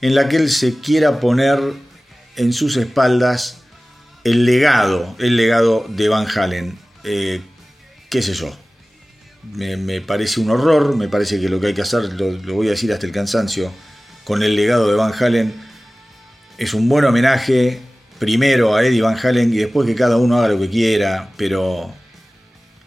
en la que él se quiera poner en sus espaldas el legado, el legado de Van Halen. Eh, ¿Qué sé yo? Me, parece un horror, me parece que lo que hay que hacer, lo, voy a decir hasta el cansancio, con el legado de Van Halen, es un buen homenaje, primero a Eddie Van Halen y después que cada uno haga lo que quiera, pero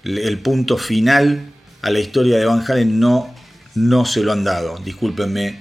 el punto final a la historia de Van Halen no, no se lo han dado. Discúlpenme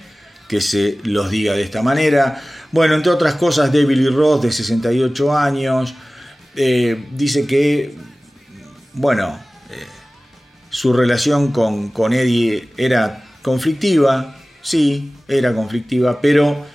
que se los diga de esta manera. Bueno, entre otras cosas, David Lee Roth, de 68 años, eh, dice que, bueno, eh, su relación con, Eddie era conflictiva, sí, era conflictiva, pero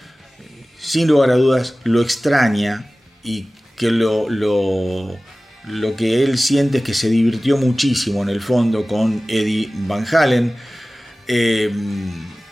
sin lugar a dudas lo extraña y que lo, lo, lo que él siente es que se divirtió muchísimo en el fondo con Eddie Van Halen. Eh,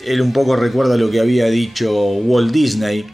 él un poco recuerda lo que había dicho Walt Disney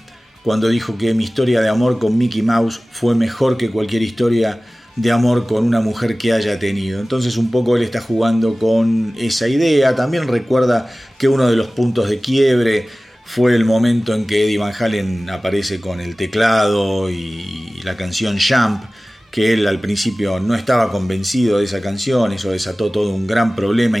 cuando dijo que mi historia de amor con Mickey Mouse fue mejor que cualquier historia de amor con una mujer que haya tenido. Entonces un poco él está jugando con esa idea. También recuerda que uno de los puntos de quiebre fue el momento en que Eddie Van Halen aparece con el teclado y la canción Jump, que él al principio no estaba convencido de esa canción, eso desató todo un gran problema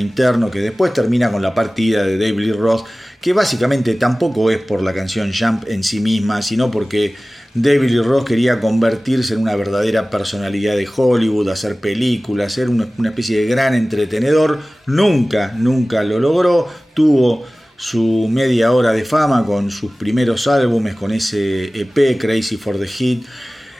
interno que después termina con la partida de David Lee Roth, que básicamente tampoco es por la canción Jump en sí misma, sino porque David Lee Roth quería convertirse en una verdadera personalidad de Hollywood, hacer películas, ser una, especie de gran entretenedor, nunca, nunca lo logró, tuvo su media hora de fama con sus primeros álbumes, con ese EP Crazy for the Hit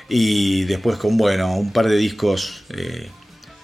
y después con bueno un par de discos eh,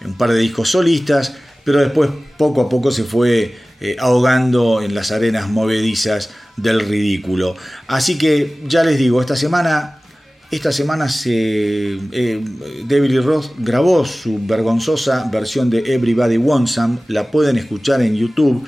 un par de discos solistas pero después poco a poco se fue eh, ahogando en las arenas movedizas del ridículo. Así que ya les digo esta semana esta semana se eh, David Roth grabó su vergonzosa versión de Everybody Wants Some. La pueden escuchar en YouTube.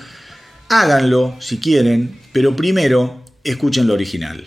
Háganlo si quieren pero primero escuchen lo original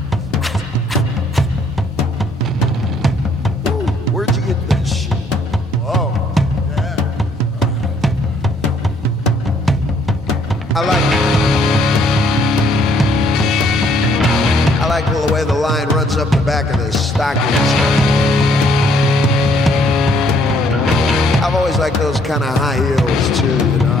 like those kind of high heels too, you know.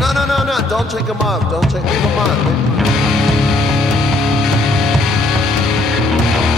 No, no, no, no! Don't take them off. Don't take leave them on.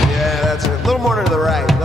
Yeah, that's it. A little more to the right.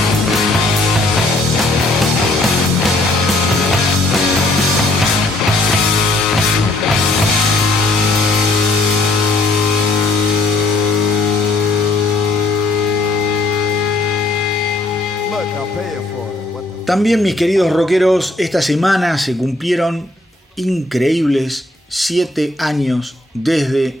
También mis queridos rockeros, esta semana se cumplieron increíbles siete años desde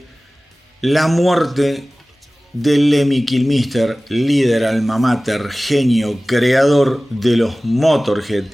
la muerte de Lemmy Kilmister, líder alma mater, genio, creador de los Motorhead,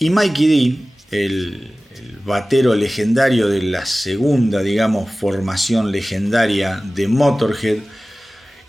y Mikey D, el, el batero legendario de la segunda, digamos, formación legendaria de Motorhead,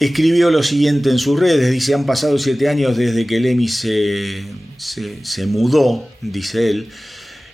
escribió lo siguiente en sus redes. Dice, han pasado siete años desde que Lemmy se, se, mudó, dice él.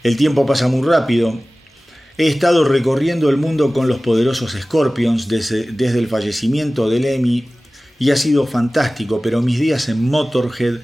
El tiempo pasa muy rápido. He estado recorriendo el mundo con los poderosos Scorpions desde, desde el fallecimiento de Lemmy y ha sido fantástico, pero mis días en Motorhead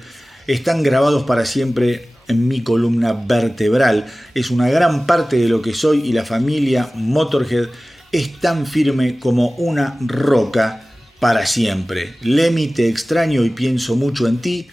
están grabados para siempre en mi columna vertebral. Es una gran parte de lo que soy y la familia Motorhead es tan firme como una roca para siempre. Lemmy, te extraño y pienso mucho en ti,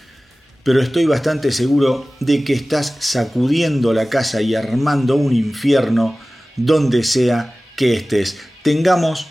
pero estoy bastante seguro de que estás sacudiendo la casa y armando un infierno donde sea que estés. Tengamos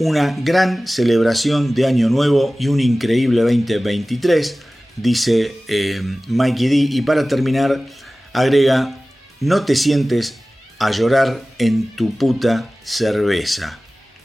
una gran celebración de Año Nuevo y un increíble 2023, dice eh, Mikey D. Y para terminar, agrega, no te sientes a llorar en tu puta cerveza,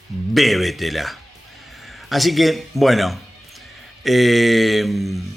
bébetela. Así que, bueno, eh,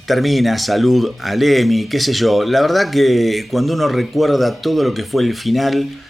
termina, salud a Lemmy, qué sé yo. La verdad que cuando uno recuerda todo lo que fue el final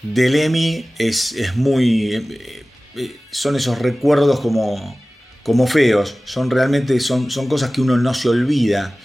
de Lemmy, es, es muy... eh, eh, son esos recuerdos como, como feos, son realmente, son, son cosas que uno no se olvida.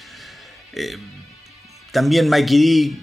También Mikey D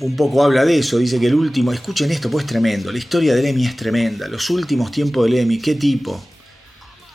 un poco habla de eso, dice que el último, escuchen esto, pues es tremendo, la historia de Lemmy es tremenda, los últimos tiempos de Lemmy, qué tipo,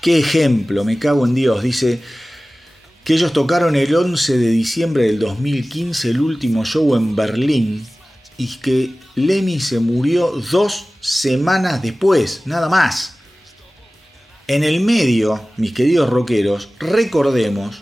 qué ejemplo, me cago en Dios, dice que ellos tocaron el 11 de diciembre del 2015 el último show en Berlín y que Lemmy se murió dos semanas después, nada más. En el medio, mis queridos rockeros, recordemos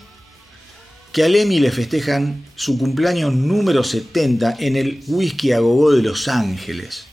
que a Lemmy le festejan su cumpleaños número 70 en el Whisky a Gogó de Los Ángeles,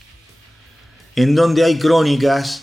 en donde hay crónicas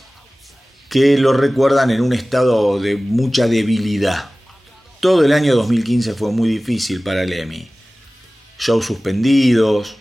que lo recuerdan en un estado de mucha debilidad. Todo el año 2015 fue muy difícil para Lemmy. Shows suspendidos,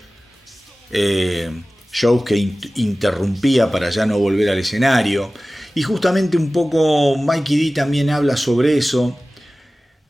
eh, shows que in- interrumpía para ya no volver al escenario. Y justamente un poco Mikey D también habla sobre eso,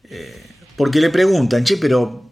eh, porque le preguntan, che, pero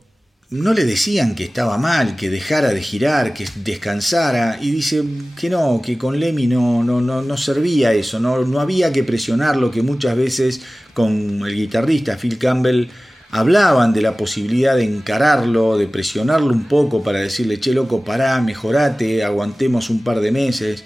no le decían que estaba mal, que dejara de girar, que descansara, y dice que no, que con Lemmy no, no, no, no servía eso, no, no había que presionarlo, que muchas veces con el guitarrista Phil Campbell hablaban de la posibilidad de encararlo, de presionarlo un poco para decirle, che, loco, pará, mejorate, aguantemos un par de meses,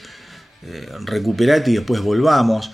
eh, recuperate y después volvamos.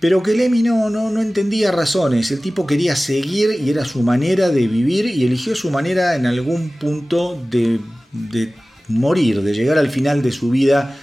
Pero que Lemmy no, no, no entendía razones. El tipo quería seguir y era su manera de vivir y eligió su manera en algún punto de, de morir, de llegar al final de su vida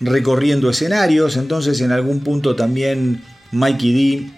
recorriendo escenarios. Entonces en algún punto también Mikey D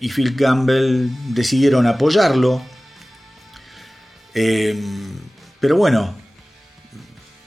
y Phil Campbell decidieron apoyarlo. Eh, pero bueno,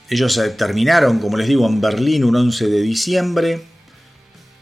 ellos terminaron, como les digo, en Berlín un 11 de diciembre.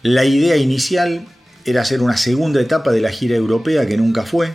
La idea inicial era hacer una segunda etapa de la gira europea que nunca fue.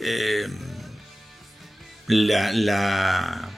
Eh, la,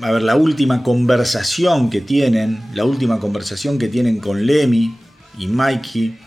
a ver, la última conversación que tienen, la última conversación que tienen con Lemmy y Mikey,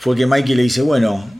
fue que Mikey le dice, bueno,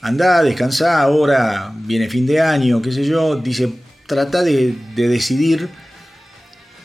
anda, descansa, ahora viene fin de año, qué sé yo, dice, trata de, decidir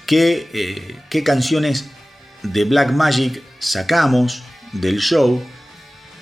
qué, eh, qué canciones de Black Magic sacamos del show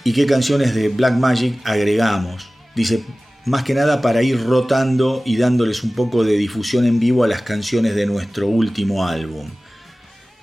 y qué canciones de Black Magic agregamos. Dice, más que nada para ir rotando y dándoles un poco de difusión en vivo a las canciones de nuestro último álbum.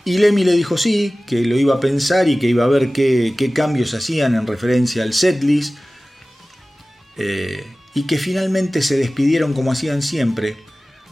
Y Lemmy le dijo sí, que lo iba a pensar y que iba a ver qué, cambios hacían en referencia al setlist. Eh, y que finalmente se despidieron como hacían siempre,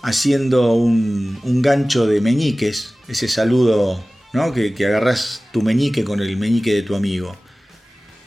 haciendo un, gancho de meñiques, ese saludo que, agarras tu meñique con el meñique de tu amigo,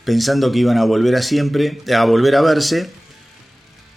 pensando que iban a volver a siempre, a volver a verse,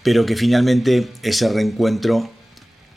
pero que finalmente ese reencuentro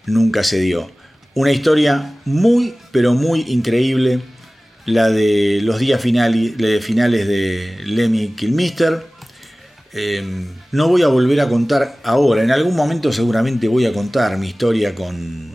nunca se dio. Una historia muy, pero muy increíble, la de los días finales de Lemmy Kilmister. Em, no voy a volver a contar ahora, en algún momento seguramente voy a contar mi historia con,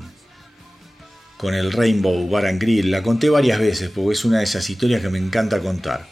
con el Rainbow Bar and Grill. La conté varias veces porque es una de esas historias que me encanta contar.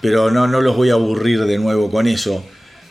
Pero no, no los voy a aburrir de nuevo con eso.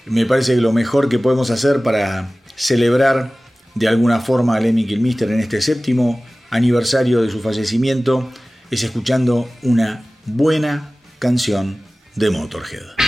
Me parece que lo mejor que podemos hacer para celebrar de alguna forma a Lemmy Kilmister en este séptimo aniversario de su fallecimiento es escuchando una buena canción de Motorhead.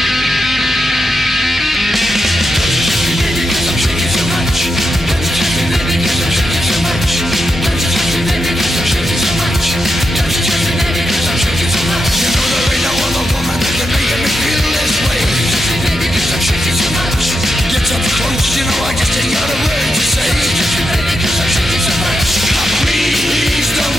you know I just ain't got a word to say.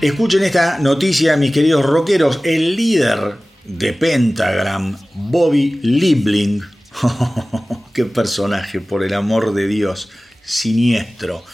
Escuchen esta noticia, mis queridos rockeros. El líder de Pentagram, Bobby Liebling. ¡Qué personaje, por el amor de Dios! Siniestro.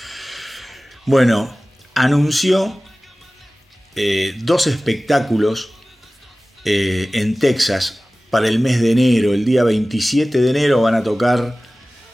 Bueno, anunció eh, dos espectáculos eh, en Texas para el mes de enero. El día 27 de enero van a tocar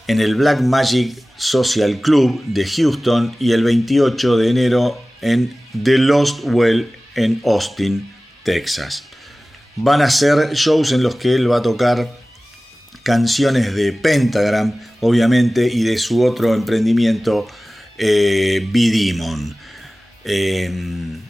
en el Black Magic Social Club de Houston y el 28 de enero en The Lost Well en Austin, Texas. Van a ser shows en los que él va a tocar canciones de Pentagram, obviamente, y de su otro emprendimiento, eh, B-Demon. Em,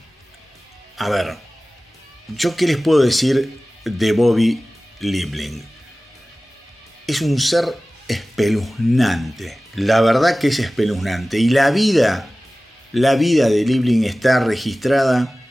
a ver, ¿yo qué les puedo decir de Bobby Liebling? Es un ser espeluznante. La verdad que es espeluznante. Y la vida, la vida de Liebling está registrada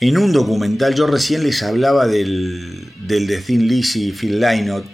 en un documental. Yo recién les hablaba del, del de Thin Lizzy y Phil Lynott.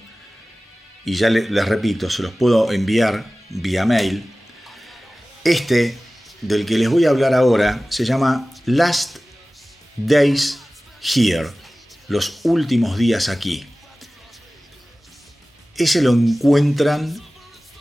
Y ya les, les repito, se los puedo enviar vía mail. Este, del que les voy a hablar ahora, se llama Last Days Here. Los últimos días aquí. Ese lo encuentran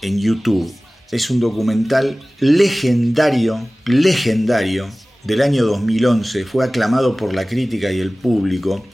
en YouTube. Es un documental legendario, legendario, del año 2011. Fue aclamado por la crítica y el público.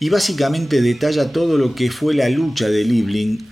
Y básicamente detalla todo lo que fue la lucha de Liebling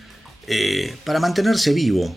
eh, para mantenerse vivo.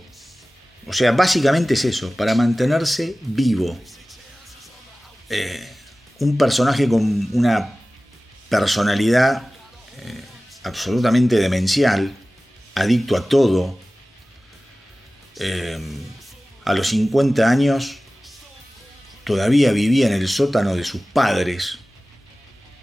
O sea, básicamente es eso, para mantenerse vivo. Eh, un personaje con una personalidad eh, absolutamente demencial, adicto a todo. Eh, a los 50 años todavía vivía en el sótano de sus padres,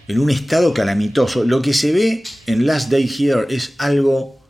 en un estado calamitoso. Lo que se ve en Last Day Here es algo,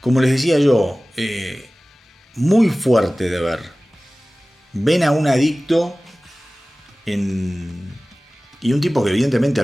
como les decía yo, eh, muy fuerte de ver. Ven a un adicto y un tipo que evidentemente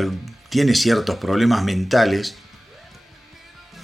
tiene ciertos problemas mentales,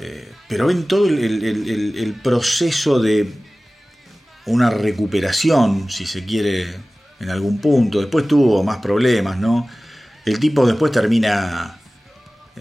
eh, pero ven todo el, proceso de una recuperación, si se quiere, en algún punto. Después tuvo más problemas, ¿no? El tipo después termina, eh,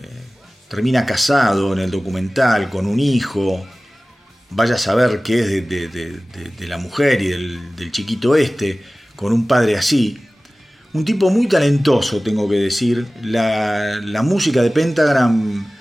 termina casado en el documental, con un hijo. Vaya a saber qué es de, la mujer y del, chiquito este, con un padre así. Un tipo muy talentoso, tengo que decir. La música de Pentagram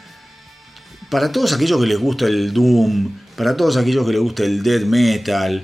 para todos aquellos que les gusta el Doom, para todos aquellos que les gusta el Death Metal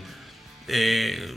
eh,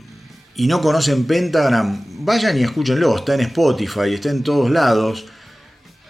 y no conocen Pentagram, vayan y escúchenlo, está en Spotify, está en todos lados,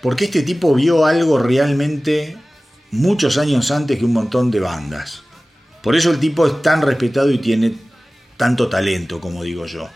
porque este tipo vio algo realmente muchos años antes que un montón de bandas. Por eso el tipo es tan respetado y tiene tanto talento, como digo yo.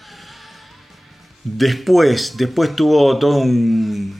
Después, después tuvo todo un,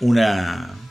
una,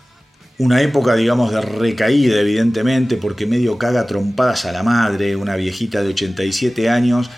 una época, digamos, de recaída, evidentemente, porque medio caga trompadas a la madre, una viejita de 87 años,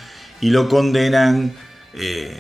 y lo condenan eh,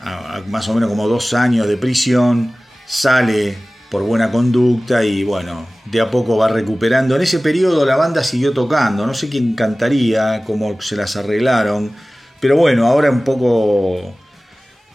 a, más o menos como dos años de prisión, sale por buena conducta y bueno, de a poco va recuperando. En ese periodo la banda siguió tocando, no sé quién cantaría, cómo se las arreglaron, pero bueno, ahora un poco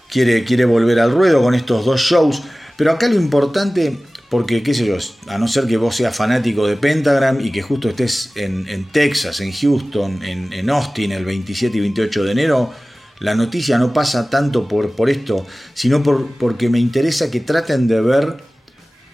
quiere, quiere volver al ruedo con estos dos shows. Pero acá lo importante porque, qué sé yo, a no ser que vos seas fanático de Pentagram y que justo estés en, Texas, en Houston, en, en, Austin el 27 y 28 de enero, la noticia no pasa tanto por, por esto, sino por, porque me interesa que traten de ver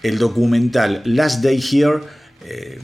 el documental Last Day Here, eh,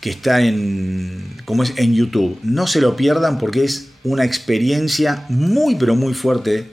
que está en, como es, en YouTube. No se lo pierdan porque es una experiencia muy, pero muy fuerte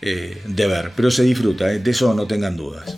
eh, de ver, pero se disfruta, eh, de eso no tengan dudas.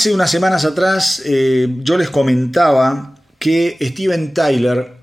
Hace unas semanas atrás eh, yo les comentaba que Steven Tyler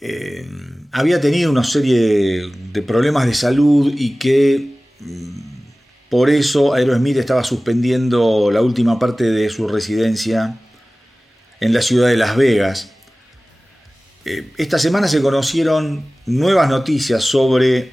eh, había tenido una serie de problemas de salud y que mm, por eso Aerosmith estaba suspendiendo la última parte de su residencia en la ciudad de Las Vegas. Eh, esta semana se conocieron nuevas noticias sobre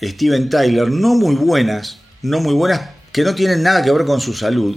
Steven Tyler, no muy buenas, no muy buenas, que no tienen nada que ver con su salud,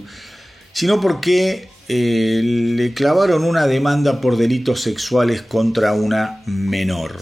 sino porque eh, le clavaron una demanda por delitos sexuales contra una menor.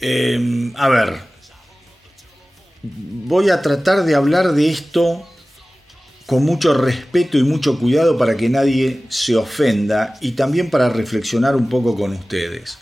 Eh, a ver, voy a tratar de hablar de esto con mucho respeto y mucho cuidado para que nadie se ofenda y también para reflexionar un poco con ustedes.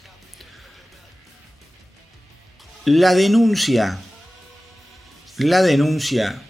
La denuncia, la denuncia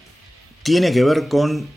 tiene que ver con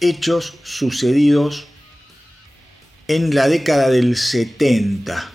hechos sucedidos en la década del 70,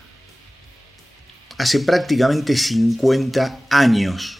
hace prácticamente 50 años.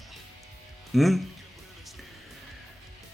¿Mm?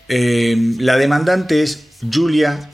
Eh, la demandante es Julia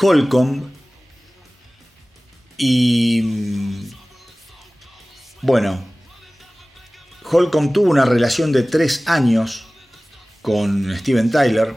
Holcomb y mm, bueno, Holcomb tuvo una relación de tres años con Steven Tyler.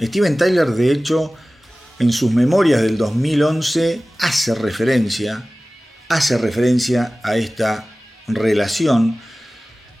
Steven Tyler, de hecho, en sus memorias del 2011 hace referencia, hace referencia a esta relación.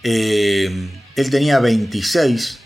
Eh, él tenía 26,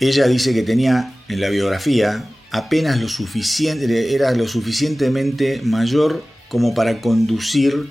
ella dice que tenía en la biografía apenas lo suficiente, era lo suficientemente mayor como para conducir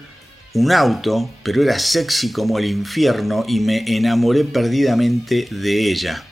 un auto, pero era sexy como el infierno y me enamoré perdidamente de ella.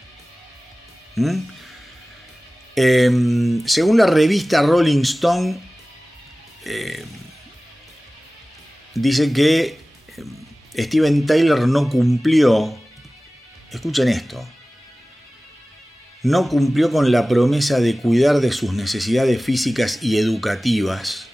¿Mm? Eh, según la revista Rolling Stone, eh, dice que eh, Steven Tyler no cumplió, escuchen esto, no cumplió con la promesa de cuidar de sus necesidades físicas y educativas.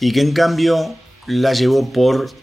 Y que en cambio la llevó por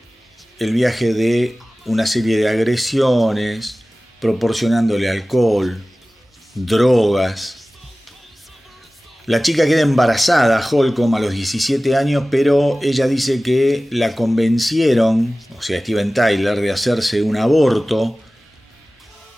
el viaje de una serie de agresiones, proporcionándole alcohol, drogas. La chica queda embarazada, Holcomb, a los 17 años, pero ella dice que la convencieron, o sea, Steven Tyler, de hacerse un aborto.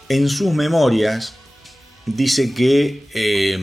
En sus memorias dice que eh,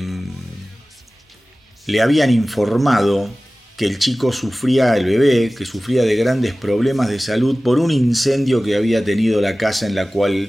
le habían informado que el chico sufría, el bebé, que sufría de grandes problemas de salud por un incendio que había tenido la casa en la cual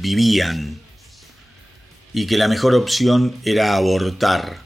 vivían y que la mejor opción era abortar.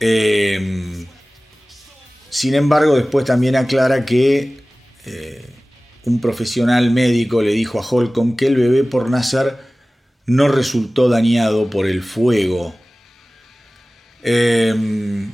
Eh, sin embargo, después también aclara que eh, un profesional médico le dijo a Holcomb que el bebé por nacer no resultó dañado por el fuego. Eh,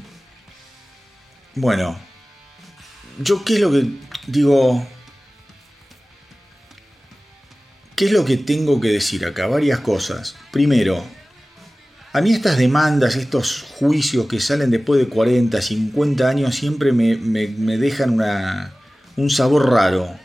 bueno, yo qué es lo que digo, ¿Qué es lo que tengo que decir acá? Varias cosas. Primero, a mí estas demandas, estos juicios que salen después de 40, 50 años, siempre me, dejan un sabor raro.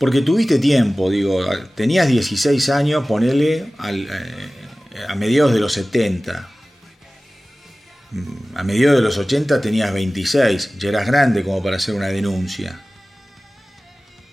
Porque tuviste tiempo, digo, tenías 16 años, ponele eh, a mediados de los 70. A mediados de los 80 tenías 26, ya eras grande como para hacer una denuncia.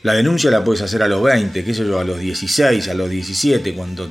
La denuncia la puedes hacer a los 20, qué sé yo, a los 16, a los 17, cuando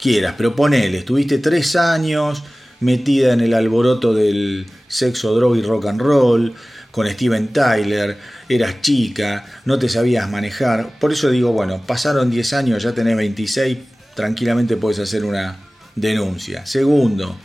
quieras, pero ponele, estuviste 3 años, metida en el alboroto del sexo, droga y rock and roll, con Steven Tyler, eras chica, no te sabías manejar. Por eso digo, bueno, pasaron 10 años, ya tenés 26, tranquilamente puedes hacer una denuncia. Segundo,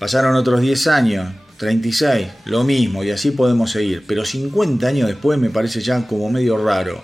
pasaron otros 10 años, 36, lo mismo, y así podemos seguir. Pero 50 años después me parece ya como medio raro.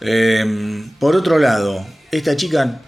Em, por otro lado, esta chica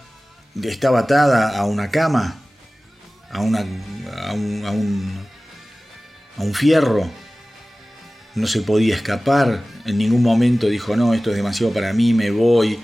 estaba atada a una cama, a, una, a, un, a, un, a un fierro, no se podía escapar, en ningún momento dijo, no, esto es demasiado para mí, me voy.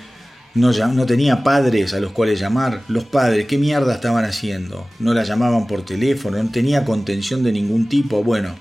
No, tenía padres a los cuales llamar. Los padres, ¿qué mierda estaban haciendo? No la llamaban por teléfono, no tenía contención de ningún tipo. Bueno,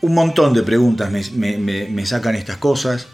un montón de preguntas me sacan estas cosas.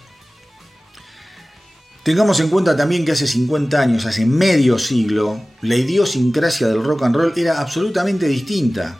Tengamos en cuenta también que hace 50 años, hace medio siglo, la idiosincrasia del rock and roll era absolutamente distinta.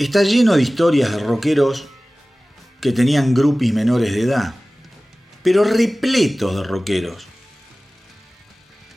Está lleno de historias de rockeros que tenían groupies menores de edad, pero repletos de rockeros.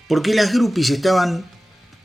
Porque las groupies estaban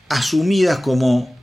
asumidas como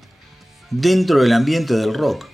dentro del ambiente del rock.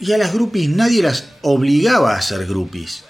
Y a las groupies nadie las obligaba a ser groupies.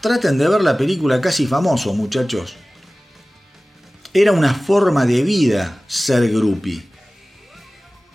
Traten de ver la película Casi Famoso, muchachos. Era una forma de vida ser groupie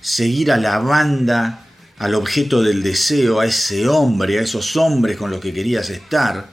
seguir a la banda, al objeto del deseo, a ese hombre, a esos hombres con los que querías estar.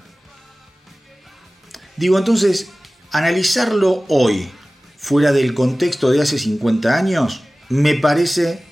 Digo, entonces, analizarlo hoy, fuera del contexto de hace 50 años, me parece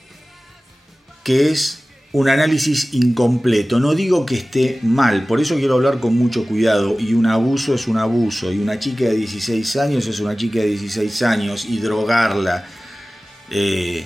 que es un análisis incompleto. No digo que esté mal, por eso quiero hablar con mucho cuidado. Y un abuso es un abuso, y una chica de 16 años es una chica de 16 años, y drogarla. Eh,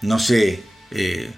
no sé, eh,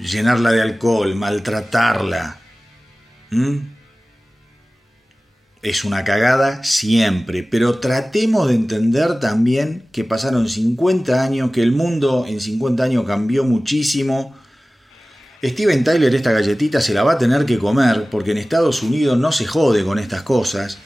llenarla de alcohol, maltratarla. Es una cagada siempre, pero tratemos de entender también que pasaron 50 años, que el mundo en 50 años cambió muchísimo. Steven Tyler esta galletita se la va a tener que comer porque en Estados Unidos no se jode con estas cosas,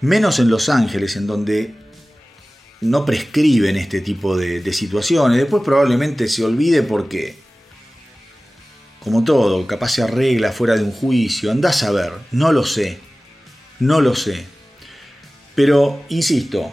menos en Los Ángeles, en donde no prescriben este tipo de, situaciones. Después probablemente se olvide porque, como todo, capaz se arregla fuera de un juicio. Andás a ver, no lo sé. No lo sé. Pero, insisto,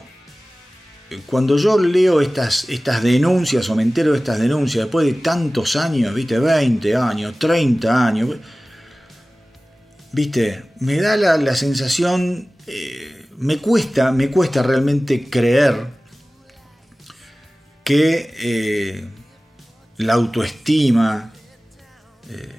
cuando yo leo estas, estas denuncias o me entero de estas denuncias después de tantos años, viste, 20 años, 30 años, viste, me da la, sensación, eh, me cuesta, me cuesta realmente creer que eh, la autoestima, eh,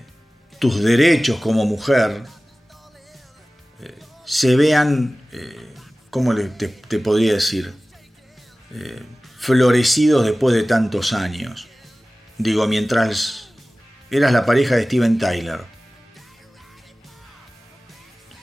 tus derechos como mujer, eh, se vean, ¿cómo te, podría decir? florecidos después de tantos años. Digo, mientras eras la pareja de Steven Tyler.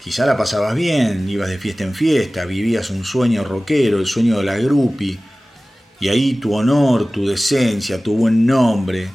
Quizá la pasabas bien, ibas de fiesta en fiesta, vivías un sueño rockero, el sueño de la groupie, y ahí tu honor, tu decencia, tu buen nombre,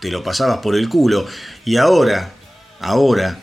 te lo pasabas por el culo. Y ahora, ahora,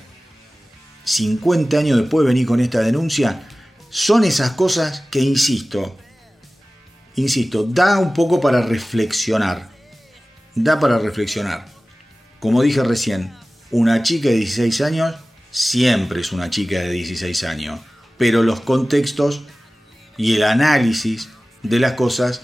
50 años después de venir con esta denuncia, son esas cosas que, insisto, insisto, da un poco para reflexionar. Da para reflexionar. Como dije recién, una chica de 16 años siempre es una chica de 16 años, pero los contextos y el análisis de las cosas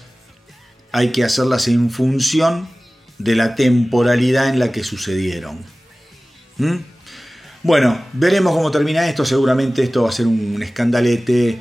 hay que hacerlas en función de la temporalidad en la que sucedieron. ¿Mm? Bueno, veremos cómo termina esto. Seguramente esto va a ser un escandalete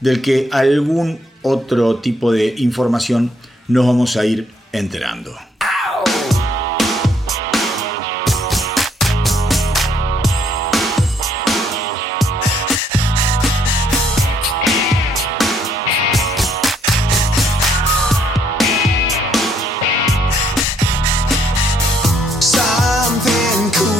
del que algún otro tipo de información nos vamos a ir enterando.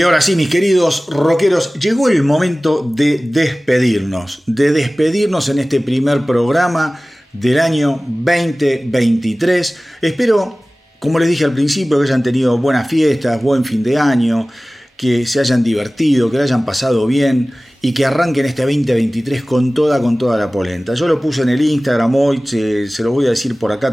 Y ahora sí, mis queridos rockeros, llegó el momento de despedirnos, de despedirnos en este primer programa del año 2023. Espero, como les dije al principio, que hayan tenido buenas fiestas, buen fin de año, que se hayan divertido, que lo hayan pasado bien y que arranquen este 2023 con toda, con toda la polenta. Yo lo puse en el Instagram hoy, se, se lo voy a decir por acá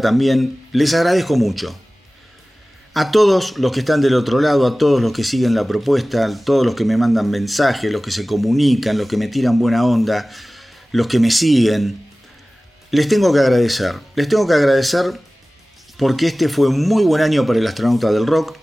también. Les agradezco mucho a todos los que están del otro lado, a todos los que siguen la propuesta, a todos los que me mandan mensajes, los que se comunican, los que me tiran buena onda, los que me siguen, les tengo que agradecer. Les tengo que agradecer porque este fue un muy buen año para el astronauta del rock.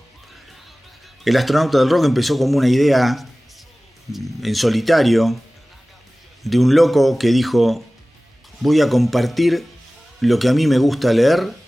El astronauta del rock empezó como una idea en solitario de un loco que dijo, voy a compartir lo que a mí me gusta leer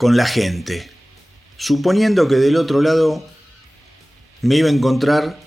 con la gente, suponiendo que del otro lado me iba a encontrar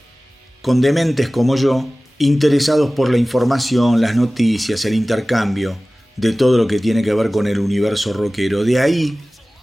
con dementes como yo, interesados por la información, las noticias, el intercambio de todo lo que tiene que ver con el universo rockero. De ahí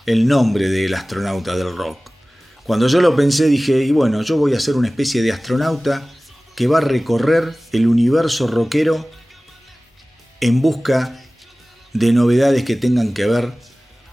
el nombre del astronauta del rock. Cuando yo lo pensé dije, y bueno, yo voy a ser una especie de astronauta que va a recorrer el universo rockero en busca de novedades que tengan que ver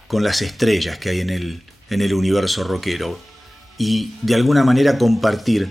con las estrellas que hay en el, en el universo rockero y de alguna manera compartir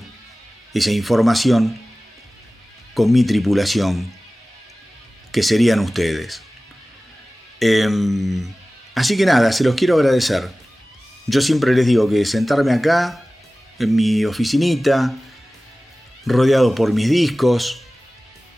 esa información con mi tripulación, que serían ustedes. Em, así que nada, se los quiero agradecer. Yo siempre les digo que sentarme acá, en mi oficinita, rodeado por mis discos,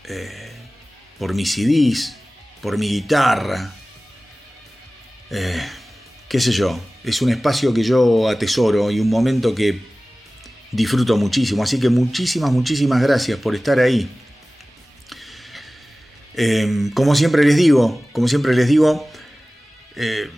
eh, por mis CDs, por mi guitarra, qué sé yo, es un espacio que yo atesoro y un momento que disfruto muchísimo. Así que muchísimas, muchísimas gracias por estar ahí. Eh, como siempre les digo, como siempre les digo, eh,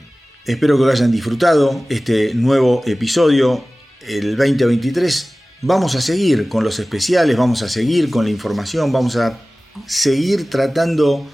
espero que lo hayan disfrutado este nuevo episodio, el 2023. Vamos a seguir con los especiales, vamos a seguir con la información, vamos a seguir tratando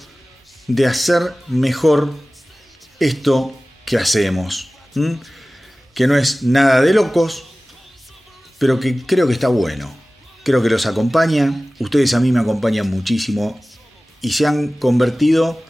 de hacer mejor esto que hacemos. Que no es nada de locos, pero que creo que está bueno. Creo que los acompaña. Ustedes a mí me acompañan muchísimo y se han convertido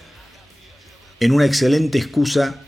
en una excelente excusa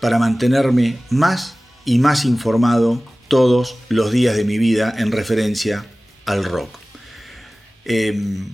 para mantenerme más y más informado todos los días de mi vida en referencia al rock. Em,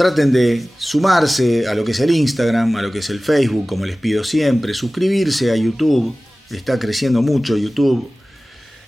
Traten de sumarse a lo que es el Instagram, a lo que es el Facebook, como les pido siempre, suscribirse a YouTube, está creciendo mucho YouTube.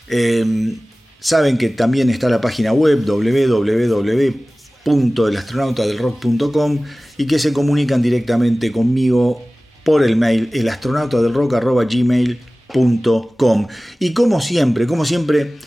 Em, saben que también está la página web www.elastronautadelrock.com y que se comunican directamente conmigo por el mail elastronautadelrock.gmail.com y como siempre, como siempre,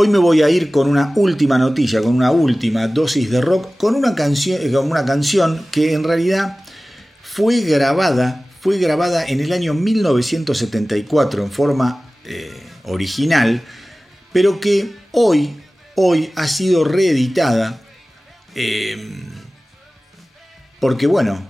Hoy me voy a ir con una última noticia, con una última dosis de rock, con una canción, eh, una canción que en realidad fue grabada, fue grabada en el año 1974 en forma eh, original, pero que hoy, hoy ha sido reeditada em, porque bueno,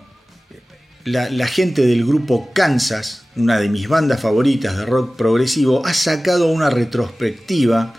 la, gente del grupo Kansas, una de mis bandas favoritas de rock progresivo, ha sacado una retrospectiva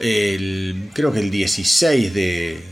creo que el 16 de,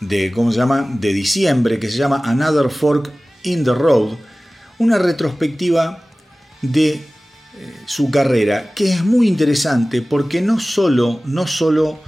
de, ¿cómo se llama? de diciembre, que se llama Another Fork in the Road, una retrospectiva de eh, su carrera, que es muy interesante porque no solo, no solo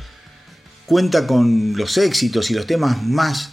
cuenta con los éxitos y los temas más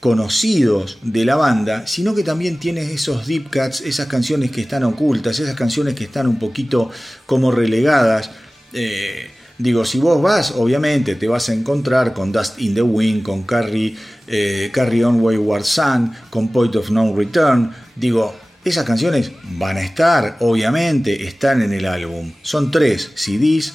conocidos de la banda, sino que también tiene esos deep cuts, esas canciones que están ocultas, esas canciones que están un poquito como relegadas. Eh, Digo, si vos vas, obviamente te vas a encontrar con Dust in the Wind, con Carry, eh, Carry On Wayward Sun, con Point of No Return. Digo, esas canciones van a estar, obviamente, están en el álbum. Son tres CDs,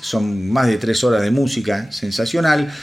son más de tres horas de música, sensacional.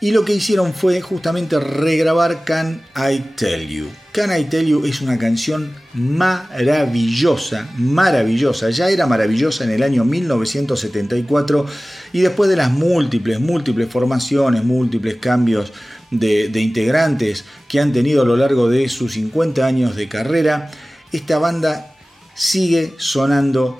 Y lo que hicieron fue justamente regrabar Can I Tell You. Can I Tell You es una canción maravillosa, maravillosa. Ya era maravillosa en el año 1974 y después de las múltiples, múltiples formaciones, múltiples cambios de, integrantes que han tenido a lo largo de sus 50 años de carrera, esta banda sigue sonando,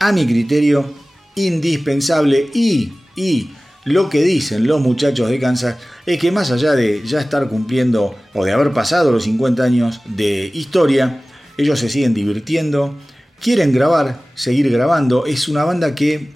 a mi criterio, indispensable y, y lo que dicen los muchachos de Kansas es que más allá de ya estar cumpliendo o de haber pasado los 50 años de historia, ellos se siguen divirtiendo, quieren grabar, seguir grabando. Es una banda que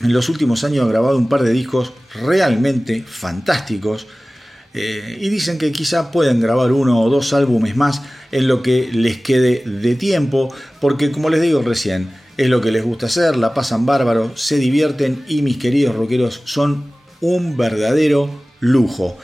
en los últimos años ha grabado un par de discos realmente fantásticos. Eh, y dicen que quizá pueden grabar uno o dos álbumes más en lo que les quede de tiempo, porque como les digo recién, es lo que les gusta hacer, la pasan bárbaro, se divierten y mis queridos rockeros son un verdadero lujo.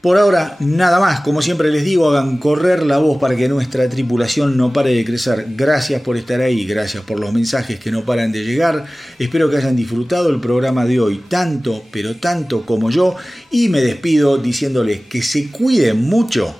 Por ahora, nada más. Como siempre les digo, hagan correr la voz para que nuestra tripulación no pare de crecer. Gracias por estar ahí, gracias por los mensajes que no paran de llegar. Espero que hayan disfrutado el programa de hoy, tanto, pero tanto como yo. Y me despido diciéndoles que se cuiden mucho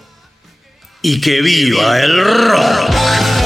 y que viva el rock.